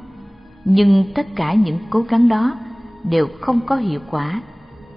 Nhưng tất cả những cố gắng đó đều không có hiệu quả.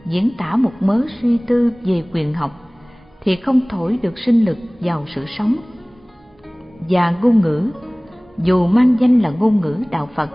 Diễn tả một mớ suy tư về quyền học thì không thổi được sinh lực vào sự sống. Và ngôn ngữ, dù mang danh là ngôn ngữ đạo phật,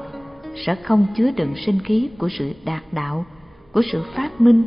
sẽ không chứa đựng sinh khí của sự đạt đạo, của sự phát minh.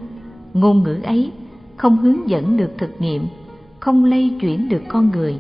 Ngôn ngữ ấy không hướng dẫn được thực nghiệm, không lây chuyển được con người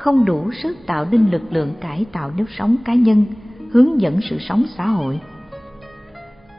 không đủ sức tạo nên lực lượng cải tạo nếp sống cá nhân, hướng dẫn sự sống xã hội.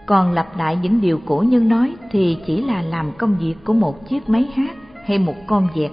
Còn lặp lại những điều cổ nhân nói thì chỉ là làm công việc của một chiếc máy hát hay một con vẹt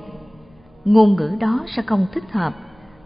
ngôn ngữ đó sẽ không thích hợp,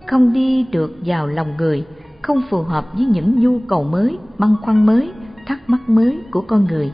không đi được vào lòng người, không phù hợp với những nhu cầu mới, băn khoăn mới, thắc mắc mới của con người.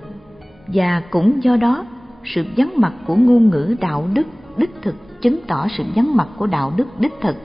Và cũng do đó, sự vắng mặt của ngôn ngữ đạo đức, đích thực chứng tỏ sự vắng mặt của đạo đức đích thực.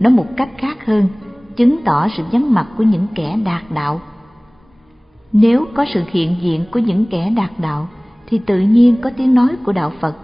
Nói một cách khác hơn, chứng tỏ sự vắng mặt của những kẻ đạt đạo. Nếu có sự hiện diện của những kẻ đạt đạo, thì tự nhiên có tiếng nói của đạo phật.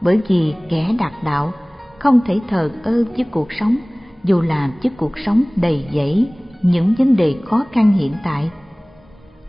Bởi vì kẻ đạt đạo không thể thờ ơ với cuộc sống, dù làm với cuộc sống đầy dẫy những vấn đề khó khăn hiện tại.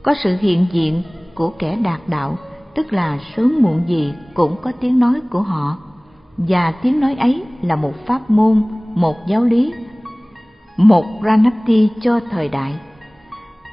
Có sự hiện diện của kẻ đạt đạo, tức là sớm muộn gì cũng có tiếng nói của họ và tiếng nói ấy là một pháp môn, một giáo lý, một ranapti cho thời đại.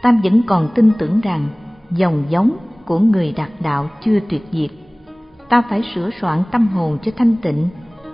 Tam vẫn còn tin tưởng rằng dòng giống của người đạt đạo chưa tuyệt diệt. Ta phải sửa soạn tâm hồn cho thanh tịnh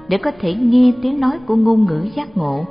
để có thể nghe tiếng nói của ngôn ngữ giác ngộ.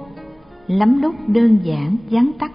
Lắm lúc đơn giản, gián tắt,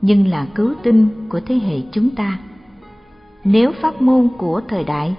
nhưng là cứu tinh của thế hệ chúng ta. Nếu pháp môn của thời đại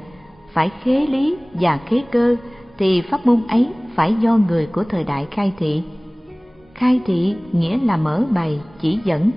phải khế lý và khế cơ thì pháp môn ấy phải do người của thời đại khai thị. Khai thị nghĩa là mở bày chỉ dẫn,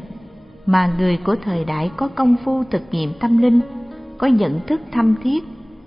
mà người của thời đại có công phu thực nghiệm tâm linh, có nhận thức thâm thiết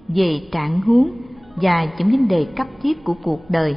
về trạng huống và những vấn đề cấp thiết của cuộc đời,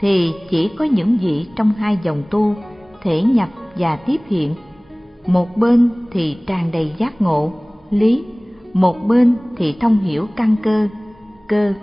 thì chỉ có những vị trong hai dòng tu thể nhập và tiếp hiện. Một bên thì tràn đầy giác ngộ, lý, một bên thì thông hiểu căn cơ cơ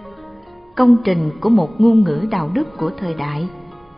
công trình của một ngôn ngữ đạo đức của thời đại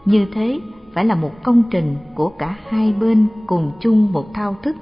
như thế phải là một công trình của cả hai bên cùng chung một thao thức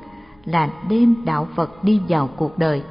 là đem đạo Phật đi vào cuộc đời.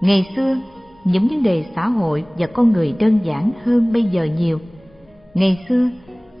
Ngày xưa, những vấn đề xã hội và con người đơn giản hơn bây giờ nhiều. Ngày xưa,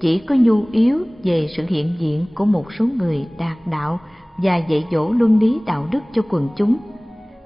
chỉ có nhu yếu về sự hiện diện của một số người đạt đạo và dạy dỗ luân lý đạo đức cho quần chúng.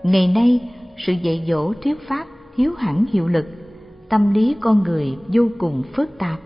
Ngày nay, sự dạy dỗ thuyết pháp thiếu hẳn hiệu lực, tâm lý con người vô cùng phức tạp,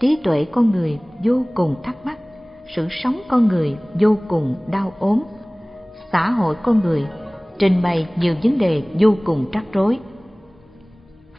trí tuệ con người vô cùng thắc mắc, sự sống con người vô cùng đau ốm. Xã hội con người trình bày nhiều vấn đề vô cùng rắc rối.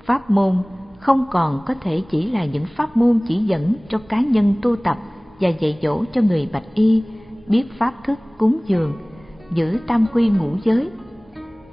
Pháp môn không còn có thể chỉ là những pháp môn chỉ dẫn cho cá nhân tu tập và dạy dỗ cho người bạch y, biết pháp thức cúng dường, giữ tam quy ngũ giới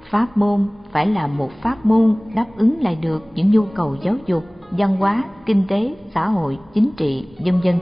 pháp môn phải là một pháp môn đáp ứng lại được những nhu cầu giáo dục văn hóa, kinh tế, xã hội, chính trị, vân vân.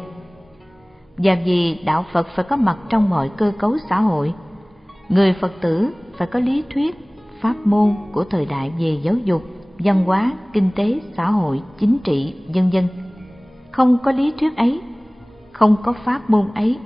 Và vì đạo Phật phải có mặt trong mọi cơ cấu xã hội, người Phật tử phải có lý thuyết, pháp môn của thời đại về giáo dục, văn hóa, kinh tế, xã hội, chính trị, vân vân. Không có lý thuyết ấy, không có pháp môn ấy,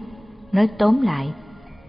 nói tóm lại,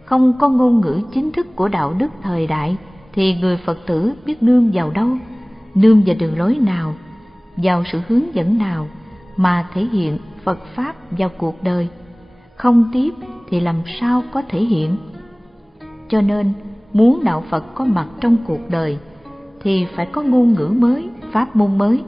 không có ngôn ngữ chính thức của đạo đức thời đại thì người Phật tử biết nương vào đâu, nương vào đường lối nào, vào sự hướng dẫn nào mà thể hiện Phật Pháp vào cuộc đời. Không tiếp thì làm sao có thể hiện? Cho nên, muốn đạo Phật có mặt trong cuộc đời thì phải có ngôn ngữ mới, pháp môn mới.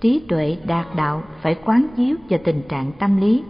Trí tuệ đạt đạo phải quán chiếu vào tình trạng tâm lý,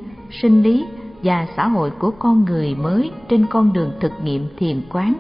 sinh lý và xã hội của con người mới trên con đường thực nghiệm thiền quán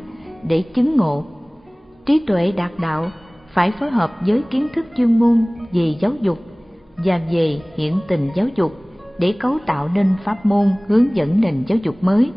để chứng ngộ. Trí tuệ đạt đạo phải phối hợp với kiến thức chuyên môn về giáo dục và về hiện tình giáo dục để cấu tạo nên pháp môn hướng dẫn nền giáo dục mới.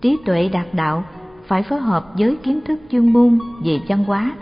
Trí tuệ đạt đạo phải phối hợp với kiến thức chuyên môn về văn hóa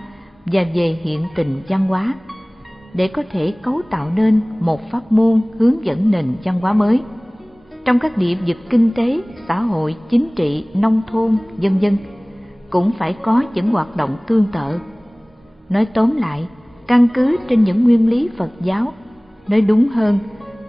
và về hiện tình văn hóa để có thể cấu tạo nên một pháp môn hướng dẫn nền văn hóa mới. Trong các địa vực kinh tế, xã hội, chính trị, nông thôn, vân dân cũng phải có những hoạt động tương tự. Nói tóm lại, căn cứ trên những nguyên lý Phật giáo, nói đúng hơn,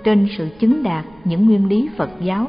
trên sự chứng đạt những nguyên lý Phật giáo.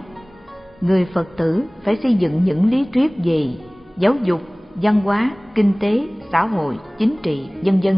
Người Phật tử phải xây dựng những lý thuyết về giáo dục, văn hóa, kinh tế, xã hội, chính trị, vân dân,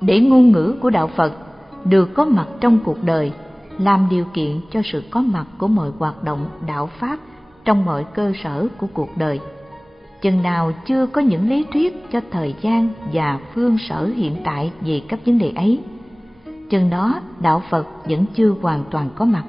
Để ngôn ngữ của đạo Phật được có mặt trong cuộc đời, làm điều kiện cho sự có mặt của mọi hoạt động đạo pháp trong mọi cơ sở của cuộc đời. Chừng nào chưa có những lý thuyết cho thời gian và phương sở hiện tại về các vấn đề ấy, chừng đó đạo Phật vẫn chưa hoàn toàn có mặt.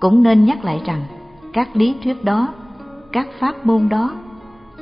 Cũng nên nhắc lại rằng các lý thuyết đó, các pháp môn đó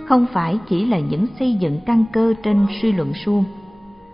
không phải chỉ là những xây dựng căn cơ trên suy luận suông,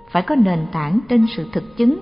phải có nền tảng trên sự thực chứng,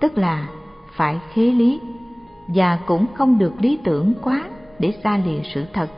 tức là phải khế lý và cũng không được lý tưởng quá để xa lìa sự thật,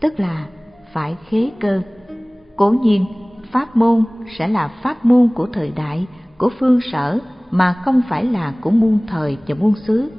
tức là phải khế cơ. Cố nhiên, pháp môn sẽ là pháp môn của thời đại, của phương sở mà không phải là của muôn thời và muôn xứ.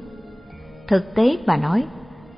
Thực tế bà nói,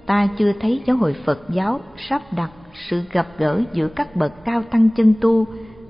ta chưa thấy giáo hội Phật giáo sắp đặt sự gặp gỡ giữa các bậc cao tăng chân tu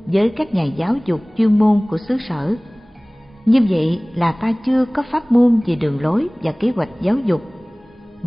với các nhà giáo dục chuyên môn của xứ sở. Như vậy là ta chưa có pháp môn về đường lối và kế hoạch giáo dục.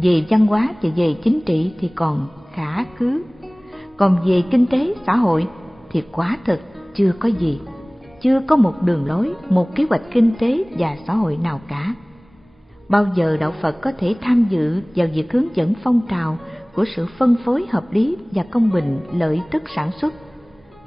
Về văn hóa và về chính trị thì còn khả cứ. Còn về kinh tế xã hội thì quá thực chưa có gì. Chưa có một đường lối, một kế hoạch kinh tế và xã hội nào cả. Bao giờ đạo Phật có thể tham dự vào việc hướng dẫn phong trào của sự phân phối hợp lý và công bình lợi tức sản xuất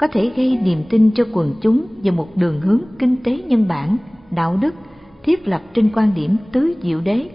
có thể gây niềm tin cho quần chúng về một đường hướng kinh tế nhân bản, đạo đức thiết lập trên quan điểm tứ diệu đế.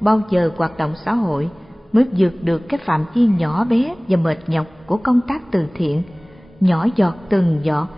Bao giờ hoạt động xã hội mới vượt được cái phạm vi nhỏ bé và mệt nhọc của công tác từ thiện, nhỏ giọt từng giọt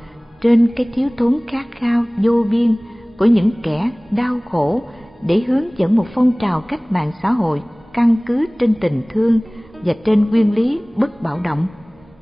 trên cái thiếu thốn khát khao vô biên của những kẻ đau khổ để hướng dẫn một phong trào cách mạng xã hội căn cứ trên tình thương và trên nguyên lý bất bạo động.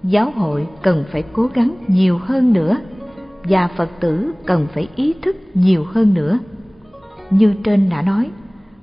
Giáo hội cần phải cố gắng nhiều hơn nữa và phật tử cần phải ý thức nhiều hơn nữa. Như trên đã nói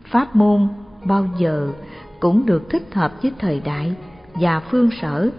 pháp môn bao giờ cũng được thích hợp với thời đại và phương sở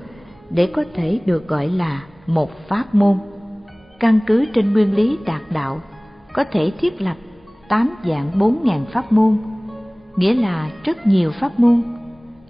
để có thể được gọi là một pháp môn. Căn cứ trên nguyên lý đạt đạo, có thể thiết lập tám dạng bốn ngàn pháp môn, nghĩa là rất nhiều pháp môn.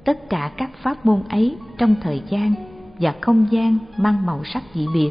Tất cả các pháp môn ấy trong thời gian và không gian mang màu sắc dị biệt.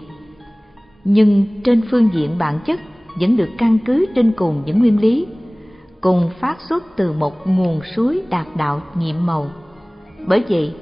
Nhưng trên phương diện bản chất vẫn được căn cứ trên cùng những nguyên lý cùng phát xuất từ một nguồn suối đạt đạo nhiệm màu. Bởi vậy,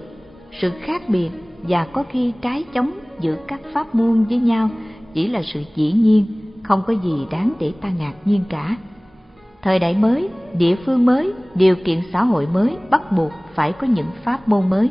sự khác biệt và có khi trái chống giữa các pháp môn với nhau chỉ là sự dĩ nhiên, không có gì đáng để ta ngạc nhiên cả. Thời đại mới, địa phương mới, điều kiện xã hội mới bắt buộc phải có những pháp môn mới.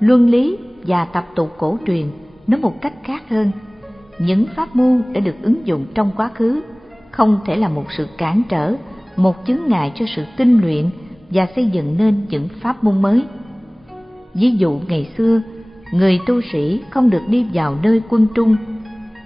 Luân lý và tập tục cổ truyền nói một cách khác hơn. Những pháp môn đã được ứng dụng trong quá khứ không thể là một sự cản trở một chứng ngại cho sự tinh luyện và xây dựng nên những pháp môn mới ví dụ ngày xưa người tu sĩ không được đi vào nơi quân trung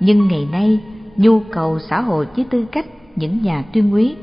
nhưng ngày nay nhu cầu xã hội với tư cách những nhà tuyên quý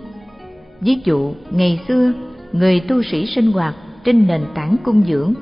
ví dụ ngày xưa người tu sĩ sinh hoạt trên nền tảng cung dưỡng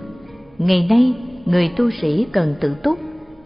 ngày nay người tu sĩ cần tự túc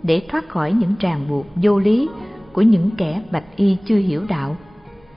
để thoát khỏi những ràng buộc vô lý của những kẻ bạch y chưa hiểu đạo.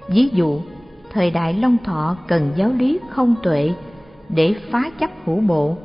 Ví dụ, thời đại Long Thọ cần giáo lý không tuệ để phá chấp hữu bộ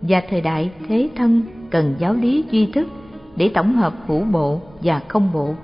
và thời đại Thế Thân cần giáo lý duy thức để tổng hợp hữu bộ và không bộ.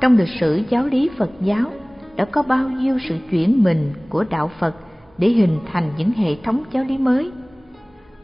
Trong lịch sử giáo lý Phật giáo đã có bao nhiêu sự chuyển mình của đạo Phật để hình thành những hệ thống giáo lý mới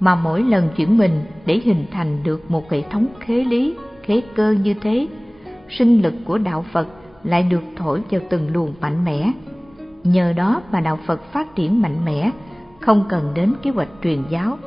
mà mỗi lần chuyển mình để hình thành được một hệ thống khế lý, khế cơ như thế, sinh lực của đạo Phật lại được thổi vào từng luồng mạnh mẽ. Nhờ đó mà đạo Phật phát triển mạnh mẽ, không cần đến kế hoạch truyền giáo.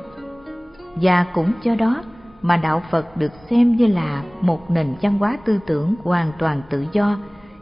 Và cũng cho đó mà đạo Phật được xem như là một nền văn hóa tư tưởng hoàn toàn tự do,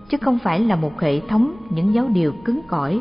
chứ không phải là một hệ thống những giáo điều cứng cỏi.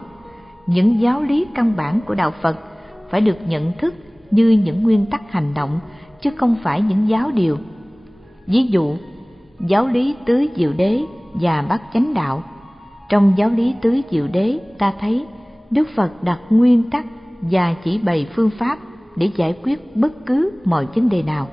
Những giáo lý căn bản của đạo Phật phải được nhận thức như những nguyên tắc hành động chứ không phải những giáo điều. Ví dụ, giáo lý tứ diệu đế và bát chánh đạo. Trong giáo lý tứ diệu đế ta thấy Đức Phật đặt nguyên tắc và chỉ bày phương pháp để giải quyết bất cứ mọi vấn đề nào.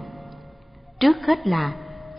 Trước hết là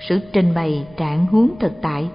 sự trình bày trạng huống thực tại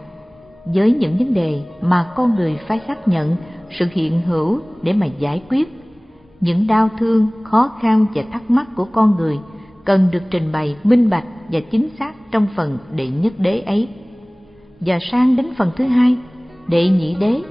với những vấn đề mà con người phải xác nhận sự hiện hữu để mà giải quyết những đau thương, khó khăn và thắc mắc của con người cần được trình bày minh bạch và chính xác trong phần đệ nhất đế ấy. Và sang đến phần thứ hai, đệ nhị đế,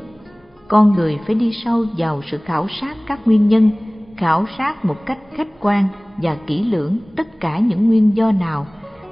con người phải đi sâu vào sự khảo sát các nguyên nhân, khảo sát một cách khách quan và kỹ lưỡng tất cả những nguyên do nào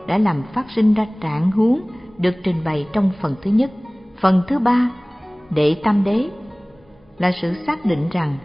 đã làm phát sinh ra trạng huống được trình bày trong phần thứ nhất. Phần thứ ba, đệ tam đế, là sự xác định rằng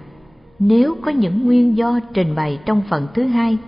nếu có những nguyên do trình bày trong phần thứ hai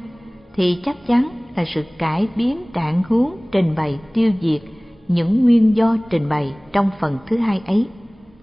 thì chắc chắn là sự cải biến trạng huống trình bày tiêu diệt những nguyên do trình bày trong phần thứ hai ấy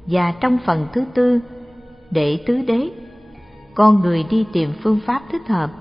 và trong phần thứ tư để tứ đế. Con người đi tìm phương pháp thích hợp,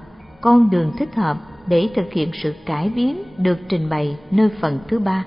con đường thích hợp để thực hiện sự cải biến được trình bày nơi phần thứ ba.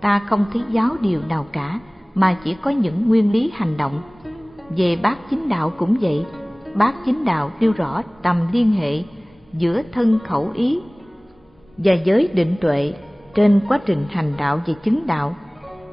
Ta không thấy giáo điều nào cả, mà chỉ có những nguyên lý hành động. Về bát chính đạo cũng vậy. Bác chính đạo nêu rõ tầm liên hệ giữa thân khẩu ý và giới định tuệ trên quá trình hành đạo và chứng đạo.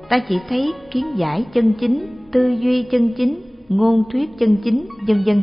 Ta chỉ thấy kiến giải chân chính, tư duy chân chính, ngôn thuyết chân chính, vân vân.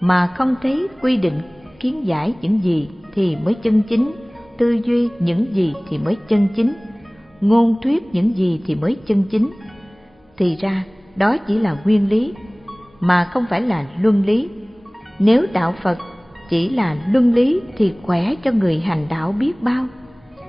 Mà không thấy quy định kiến giải những gì thì mới chân chính, tư duy những gì thì mới chân chính, ngôn thuyết những gì thì mới chân chính. Thì ra, đó chỉ là nguyên lý, mà không phải là luân lý. Nếu đạo Phật chỉ là luân lý thì khỏe cho người hành đạo biết bao.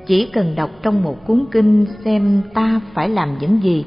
Chỉ cần đọc trong một cuốn kinh xem ta phải làm những gì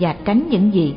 và tránh những gì.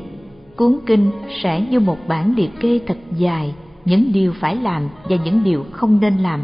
Cuốn kinh sẽ như một bản liệt kê thật dài những điều phải làm và những điều không nên làm.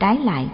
Trái lại,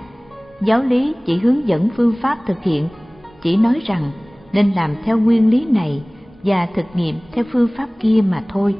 giáo lý chỉ hướng dẫn phương pháp thực hiện, chỉ nói rằng nên làm theo nguyên lý này và thực nghiệm theo phương pháp kia mà thôi.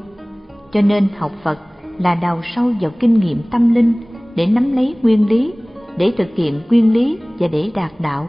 Cho nên học Phật là đào sâu vào kinh nghiệm tâm linh để nắm lấy nguyên lý, để thực hiện nguyên lý và để đạt đạo.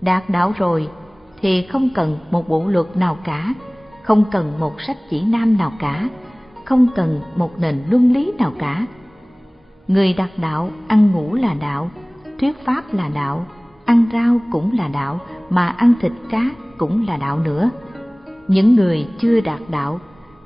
Đạt đạo rồi thì không cần một bộ luật nào cả, không cần một sách chỉ nam nào cả, không cần một nền luân lý nào cả. Người đạt đạo ăn ngủ là đạo, thuyết pháp là đạo, ăn rau cũng là đạo, mà ăn thịt cá cũng là đạo nữa. Những người chưa đạt đạo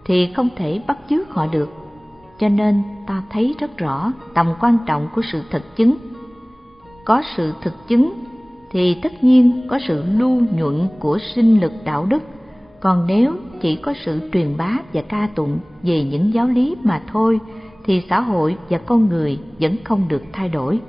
thì không thể bắt chước họ được cho nên ta thấy rất rõ tầm quan trọng của sự thực chứng. Có sự thực chứng thì tất nhiên có sự lưu nhuận của sinh lực đạo đức. Còn nếu chỉ có sự truyền bá và ca tụng về những giáo lý mà thôi, thì xã hội và con người vẫn không được thay đổi.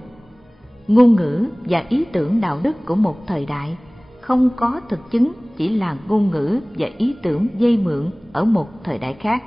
Ngôn ngữ và ý tưởng đạo đức của một thời đại không có thực chứng chỉ là ngôn ngữ và ý tưởng dây mượn ở một thời đại khác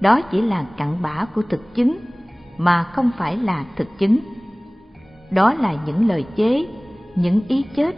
đó chỉ là cặn bã của thực chứng, mà không phải là thực chứng. Đó là những lời chế, những ý chết,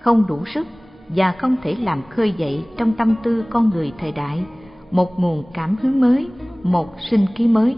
không đủ sức và không thể làm khơi dậy trong tâm tư con người thời đại một nguồn cảm hứng mới, một sinh khí mới.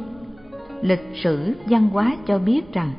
Lịch sử, văn hóa cho biết rằng,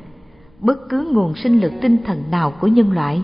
bất cứ nguồn sinh lực tinh thần nào của nhân loại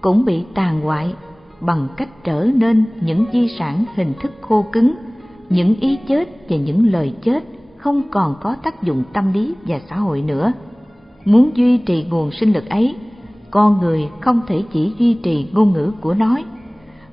cũng bị tàn hoại bằng cách trở nên những di sản hình thức khô cứng những ý chết và những lời chết không còn có tác dụng tâm lý và xã hội nữa. Muốn duy trì nguồn sinh lực ấy, con người không thể chỉ duy trì ngôn ngữ của nói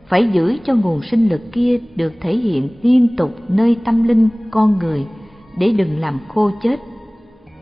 phải giữ cho nguồn sinh lực kia được thể hiện liên tục nơi tâm linh con người để đừng làm khô chết.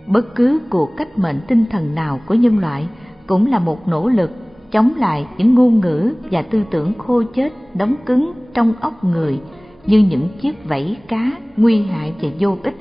Bất cứ cuộc cách mệnh tinh thần nào của nhân loại cũng là một nỗ lực chống lại những ngôn ngữ và tư tưởng khô chết đóng cứng trong óc người như những chiếc vảy cá nguy hại và vô ích.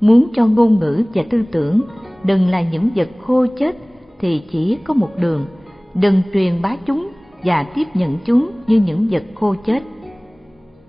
Muốn cho ngôn ngữ và tư tưởng đừng là những vật khô chết thì chỉ có một đường, đừng truyền bá chúng và tiếp nhận chúng như những vật khô chết.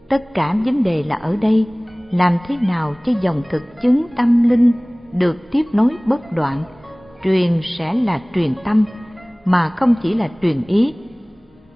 Tất cả vấn đề là ở đây, làm thế nào cho dòng thực chứng tâm linh được tiếp nối bất đoạn? Truyền sẽ là truyền tâm, mà không chỉ là truyền ý.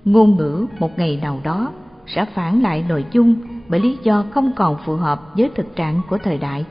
Ngôn ngữ một ngày nào đó sẽ phản lại nội dung bởi lý do không còn phù hợp với thực trạng của thời đại.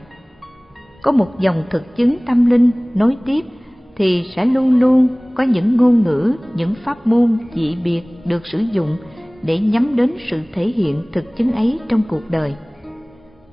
Có một dòng thực chứng tâm linh nối tiếp thì sẽ luôn luôn có những ngôn ngữ, những pháp môn dị biệt được sử dụng để nhắm đến sự thể hiện thực chứng ấy trong cuộc đời.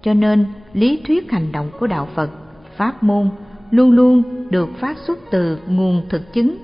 Cho nên, lý thuyết hành động của đạo phật, pháp môn luôn luôn được phát xuất từ nguồn thực chứng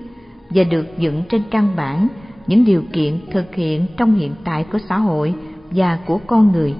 và được dựng trên căn bản những điều kiện thực hiện trong hiện tại của xã hội và của con người.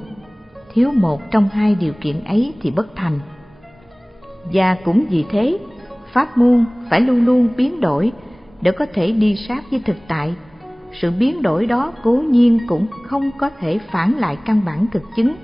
Thiếu một trong hai điều kiện ấy thì bất thành. Và cũng vì thế, pháp môn phải luôn luôn biến đổi để có thể đi sát với thực tại. Sự biến đổi đó cố nhiên cũng không có thể phản lại căn bản thực chứng.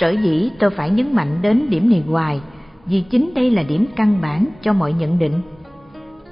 Sở dĩ tôi phải nhấn mạnh đến điểm này hoài, vì chính đây là điểm căn bản cho mọi nhận định.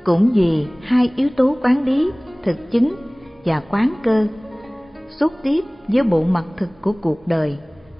Cũng vì hai yếu tố quán lý thực chứng và quán cơ. Xuất tiếp với bộ mặt thực của cuộc đời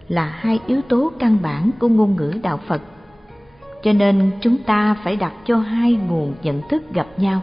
là hai yếu tố căn bản của ngôn ngữ đạo phật. Cho nên chúng ta phải đặt cho hai nguồn nhận thức gặp nhau.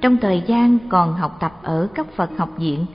Trong thời gian còn học tập ở các phật học viện,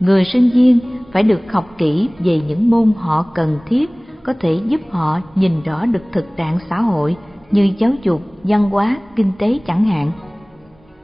người sinh viên phải được học kỹ về những môn họ cần thiết có thể giúp họ nhìn rõ được thực trạng xã hội như giáo dục, văn hóa, kinh tế chẳng hạn.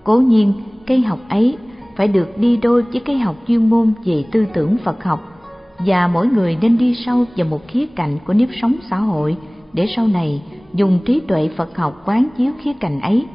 Cố nhiên cây học ấy phải được đi đôi với cây học chuyên môn về tư tưởng phật học và mỗi người nên đi sâu vào một khía cạnh của nếp sống xã hội để sau này dùng trí tuệ Phật học quán chiếu khía cạnh ấy.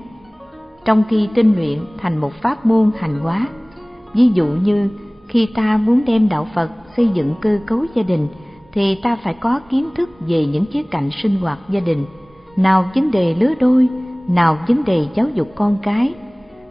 Trong khi tinh luyện thành một pháp môn hành hóa, ví dụ như khi ta muốn đem đạo Phật xây dựng cơ cấu gia đình thì ta phải có kiến thức về những khía cạnh sinh hoạt gia đình, nào vấn đề lứa đôi, nào vấn đề giáo dục con cái,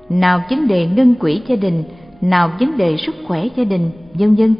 nào vấn đề ngân quỹ gia đình, nào vấn đề sức khỏe gia đình, vân vân.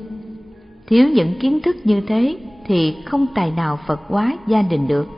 Thiếu những kiến thức như thế thì không tài nào Phật hóa gia đình được.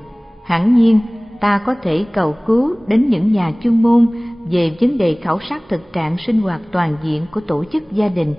Hẳn nhiên ta có thể cầu cứu đến những nhà chuyên môn về vấn đề khảo sát thực trạng sinh hoạt toàn diện của tổ chức gia đình.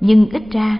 Nhưng ít ra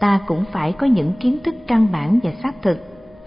ta cũng phải có những kiến thức căn bản và xác thực.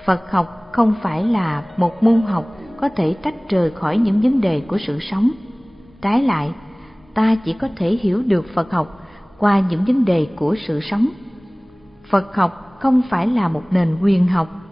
Phật học không phải là một môn học có thể tách rời khỏi những vấn đề của sự sống trái lại ta chỉ có thể hiểu được phật học qua những vấn đề của sự sống phật học không phải là một nền quyền học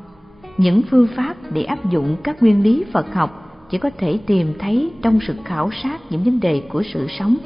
những phương pháp để áp dụng các nguyên lý Phật học chỉ có thể tìm thấy trong sự khảo sát những vấn đề của sự sống.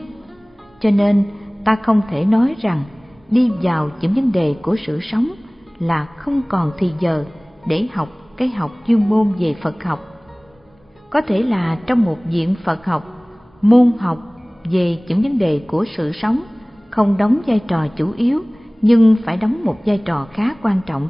Cho nên, ta không thể nói rằng đi vào những vấn đề của sự sống là không còn thì giờ để học cái học chuyên môn về Phật học. Có thể là trong một diện Phật học, môn học về những vấn đề của sự sống không đóng vai trò chủ yếu nhưng phải đóng một vai trò khá quan trọng.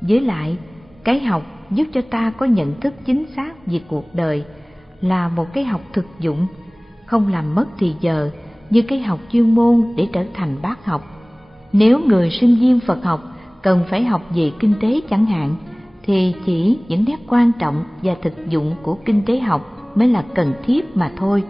Với lại, cái học giúp cho ta có nhận thức chính xác về cuộc đời là một cái học thực dụng không làm mất thì giờ như cái học chuyên môn để trở thành bác học nếu người sinh viên phật học cần phải học về kinh tế chẳng hạn thì chỉ những nét quan trọng và thực dụng của kinh tế học mới là cần thiết mà thôi.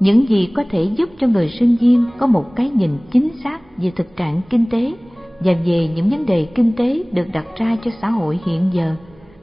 Những gì có thể giúp cho người sinh viên có một cái nhìn chính xác về thực trạng kinh tế và về những vấn đề kinh tế được đặt ra cho xã hội hiện giờ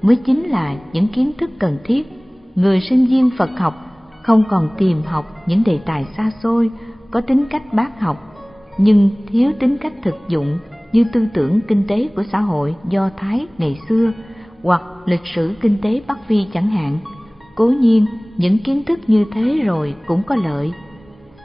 mới chính là những kiến thức cần thiết. Người sinh viên phật học không còn tìm học những đề tài xa xôi, có tính cách bác học, nhưng thiếu tính cách thực dụng như tư tưởng kinh tế của xã hội, do thái ngày xưa hoặc lịch sử kinh tế bắc phi chẳng hạn cố nhiên những kiến thức như thế rồi cũng có lợi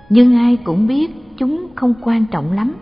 nhưng ai cũng biết chúng không quan trọng lắm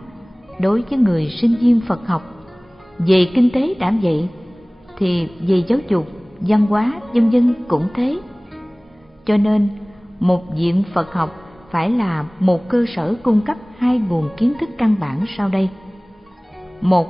đối với người sinh viên Phật học. Về kinh tế đã vậy, thì về giáo dục, văn hóa, vân vân cũng thế. Cho nên, một viện Phật học phải là một cơ sở cung cấp hai nguồn kiến thức căn bản sau đây. Một,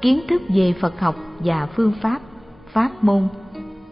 kiến thức về Phật học và phương pháp, pháp môn,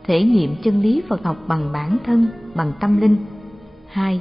thể nghiệm chân lý Phật học bằng bản thân, bằng tâm linh. Hai,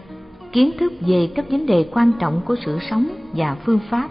kiến thức về các vấn đề quan trọng của sự sống và phương pháp,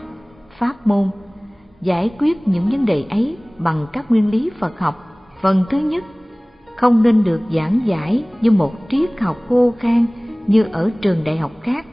pháp môn, giải quyết những vấn đề ấy bằng các nguyên lý Phật học. Phần thứ nhất, không nên được giảng giải như một triết học khô khan như ở trường đại học khác,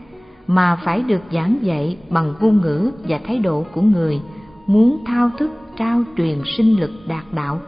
mà phải được giảng dạy bằng ngôn ngữ và thái độ của người muốn thao thức trao truyền sinh lực đạt đạo.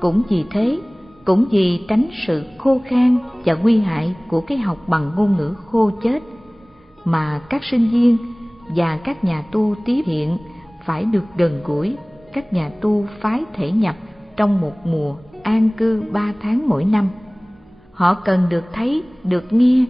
Cũng vì thế, cũng vì tránh sự khô khan và nguy hại của cái học bằng ngôn ngữ khô chết mà các sinh viên và các nhà tu tiếp hiện phải được gần gũi các nhà tu phái thể nhập trong một mùa an cư ba tháng mỗi năm. Họ cần được thấy, được nghe,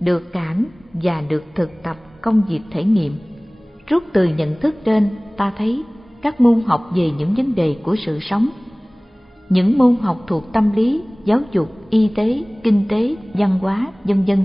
được cảm và được thực tập công việc thể nghiệm. Rút từ nhận thức trên, ta thấy các môn học về những vấn đề của sự sống. Những môn học thuộc tâm lý, giáo dục, y tế, kinh tế, văn hóa, vân dân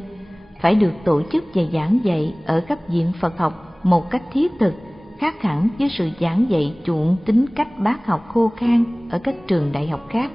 phải được tổ chức và giảng dạy ở các viện Phật học một cách thiết thực khác hẳn với sự giảng dạy chuộng tính cách bác học khô khan ở các trường đại học khác.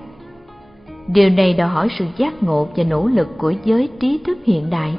Điều này đòi hỏi sự giác ngộ và nỗ lực của giới trí thức hiện đại.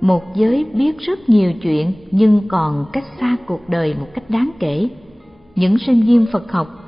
Một giới biết rất nhiều chuyện nhưng còn cách xa cuộc đời một cách đáng kể. Những sinh viên Phật học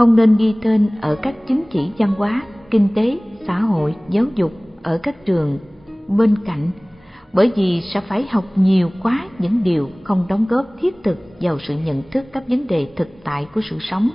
không nên ghi tên ở các chứng chỉ văn hóa, kinh tế, xã hội, giáo dục ở các trường bên cạnh bởi vì sẽ phải học nhiều quá những điều không đóng góp thiết thực vào sự nhận thức các vấn đề thực tại của sự sống.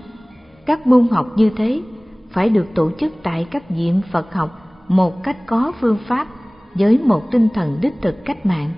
Các môn học như thế phải được tổ chức tại các viện Phật học một cách có phương pháp với một tinh thần đích thực cách mạng.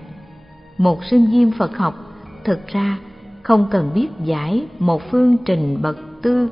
Một sinh viên Phật học thực ra không cần biết giải một phương trình bậc tư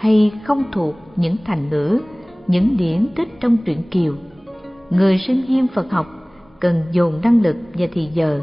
hay không thuộc những thành ngữ, những điển tích trong truyện Kiều. Người sinh viên Phật học cần dồn năng lực và thì giờ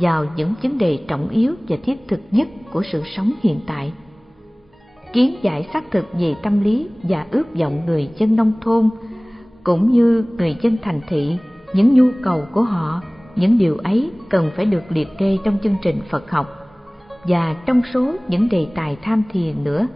vào những vấn đề trọng yếu và thiết thực nhất của sự sống hiện tại. Kiến giải xác thực về tâm lý và ước vọng người dân nông thôn cũng như người dân thành thị, những nhu cầu của họ, những điều ấy cần phải được liệt kê trong chương trình Phật học và trong số những đề tài tham thiền nữa,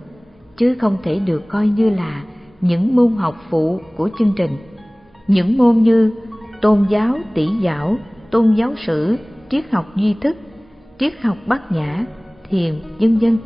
chứ không thể được coi như là những môn học phụ của chương trình. Những môn như tôn giáo tỷ giáo, tôn giáo sử, triết học duy thức, triết học bát nhã, thiền, vân vân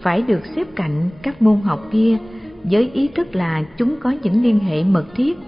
phải được xếp cạnh các môn học kia với ý thức là chúng có những liên hệ mật thiết.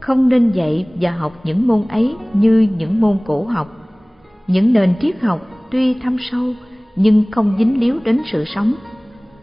Không nên dạy và học những môn ấy như những môn cổ học. Những nền triết học tuy thâm sâu nhưng không dính líu đến sự sống.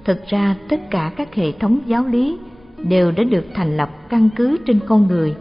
Thực ra tất cả các hệ thống giáo lý đều đã được thành lập căn cứ trên con người,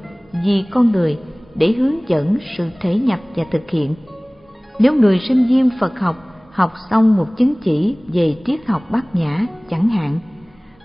vì con người để hướng dẫn sự thể nhập và thực hiện. Nếu người sinh viên Phật học học xong một chứng chỉ về triết học bát nhã chẳng hạn,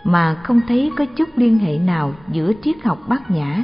mà không thấy có chút liên hệ nào giữa triết học bát nhã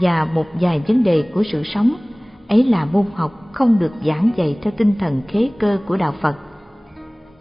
và một vài vấn đề của sự sống, ấy là môn học không được giảng dạy theo tinh thần khế cơ của đạo Phật.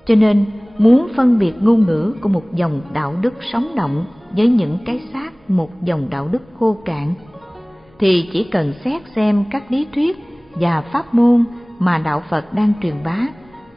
Cho nên, muốn phân biệt ngôn ngữ của một dòng đạo đức sống động với những cái xác một dòng đạo đức khô cạn thì chỉ cần xét xem các lý thuyết và pháp môn mà đạo Phật đang truyền bá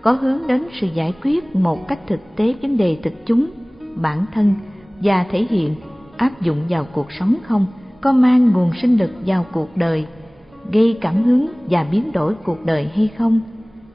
có hướng đến sự giải quyết một cách thực tế vấn đề thực chúng, bản thân và thể hiện áp dụng vào cuộc sống không, có mang nguồn sinh lực vào cuộc đời, gây cảm hứng và biến đổi cuộc đời hay không,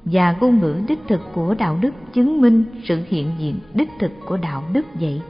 và ngôn ngữ đích thực của đạo đức chứng minh sự hiện diện đích thực của đạo đức vậy.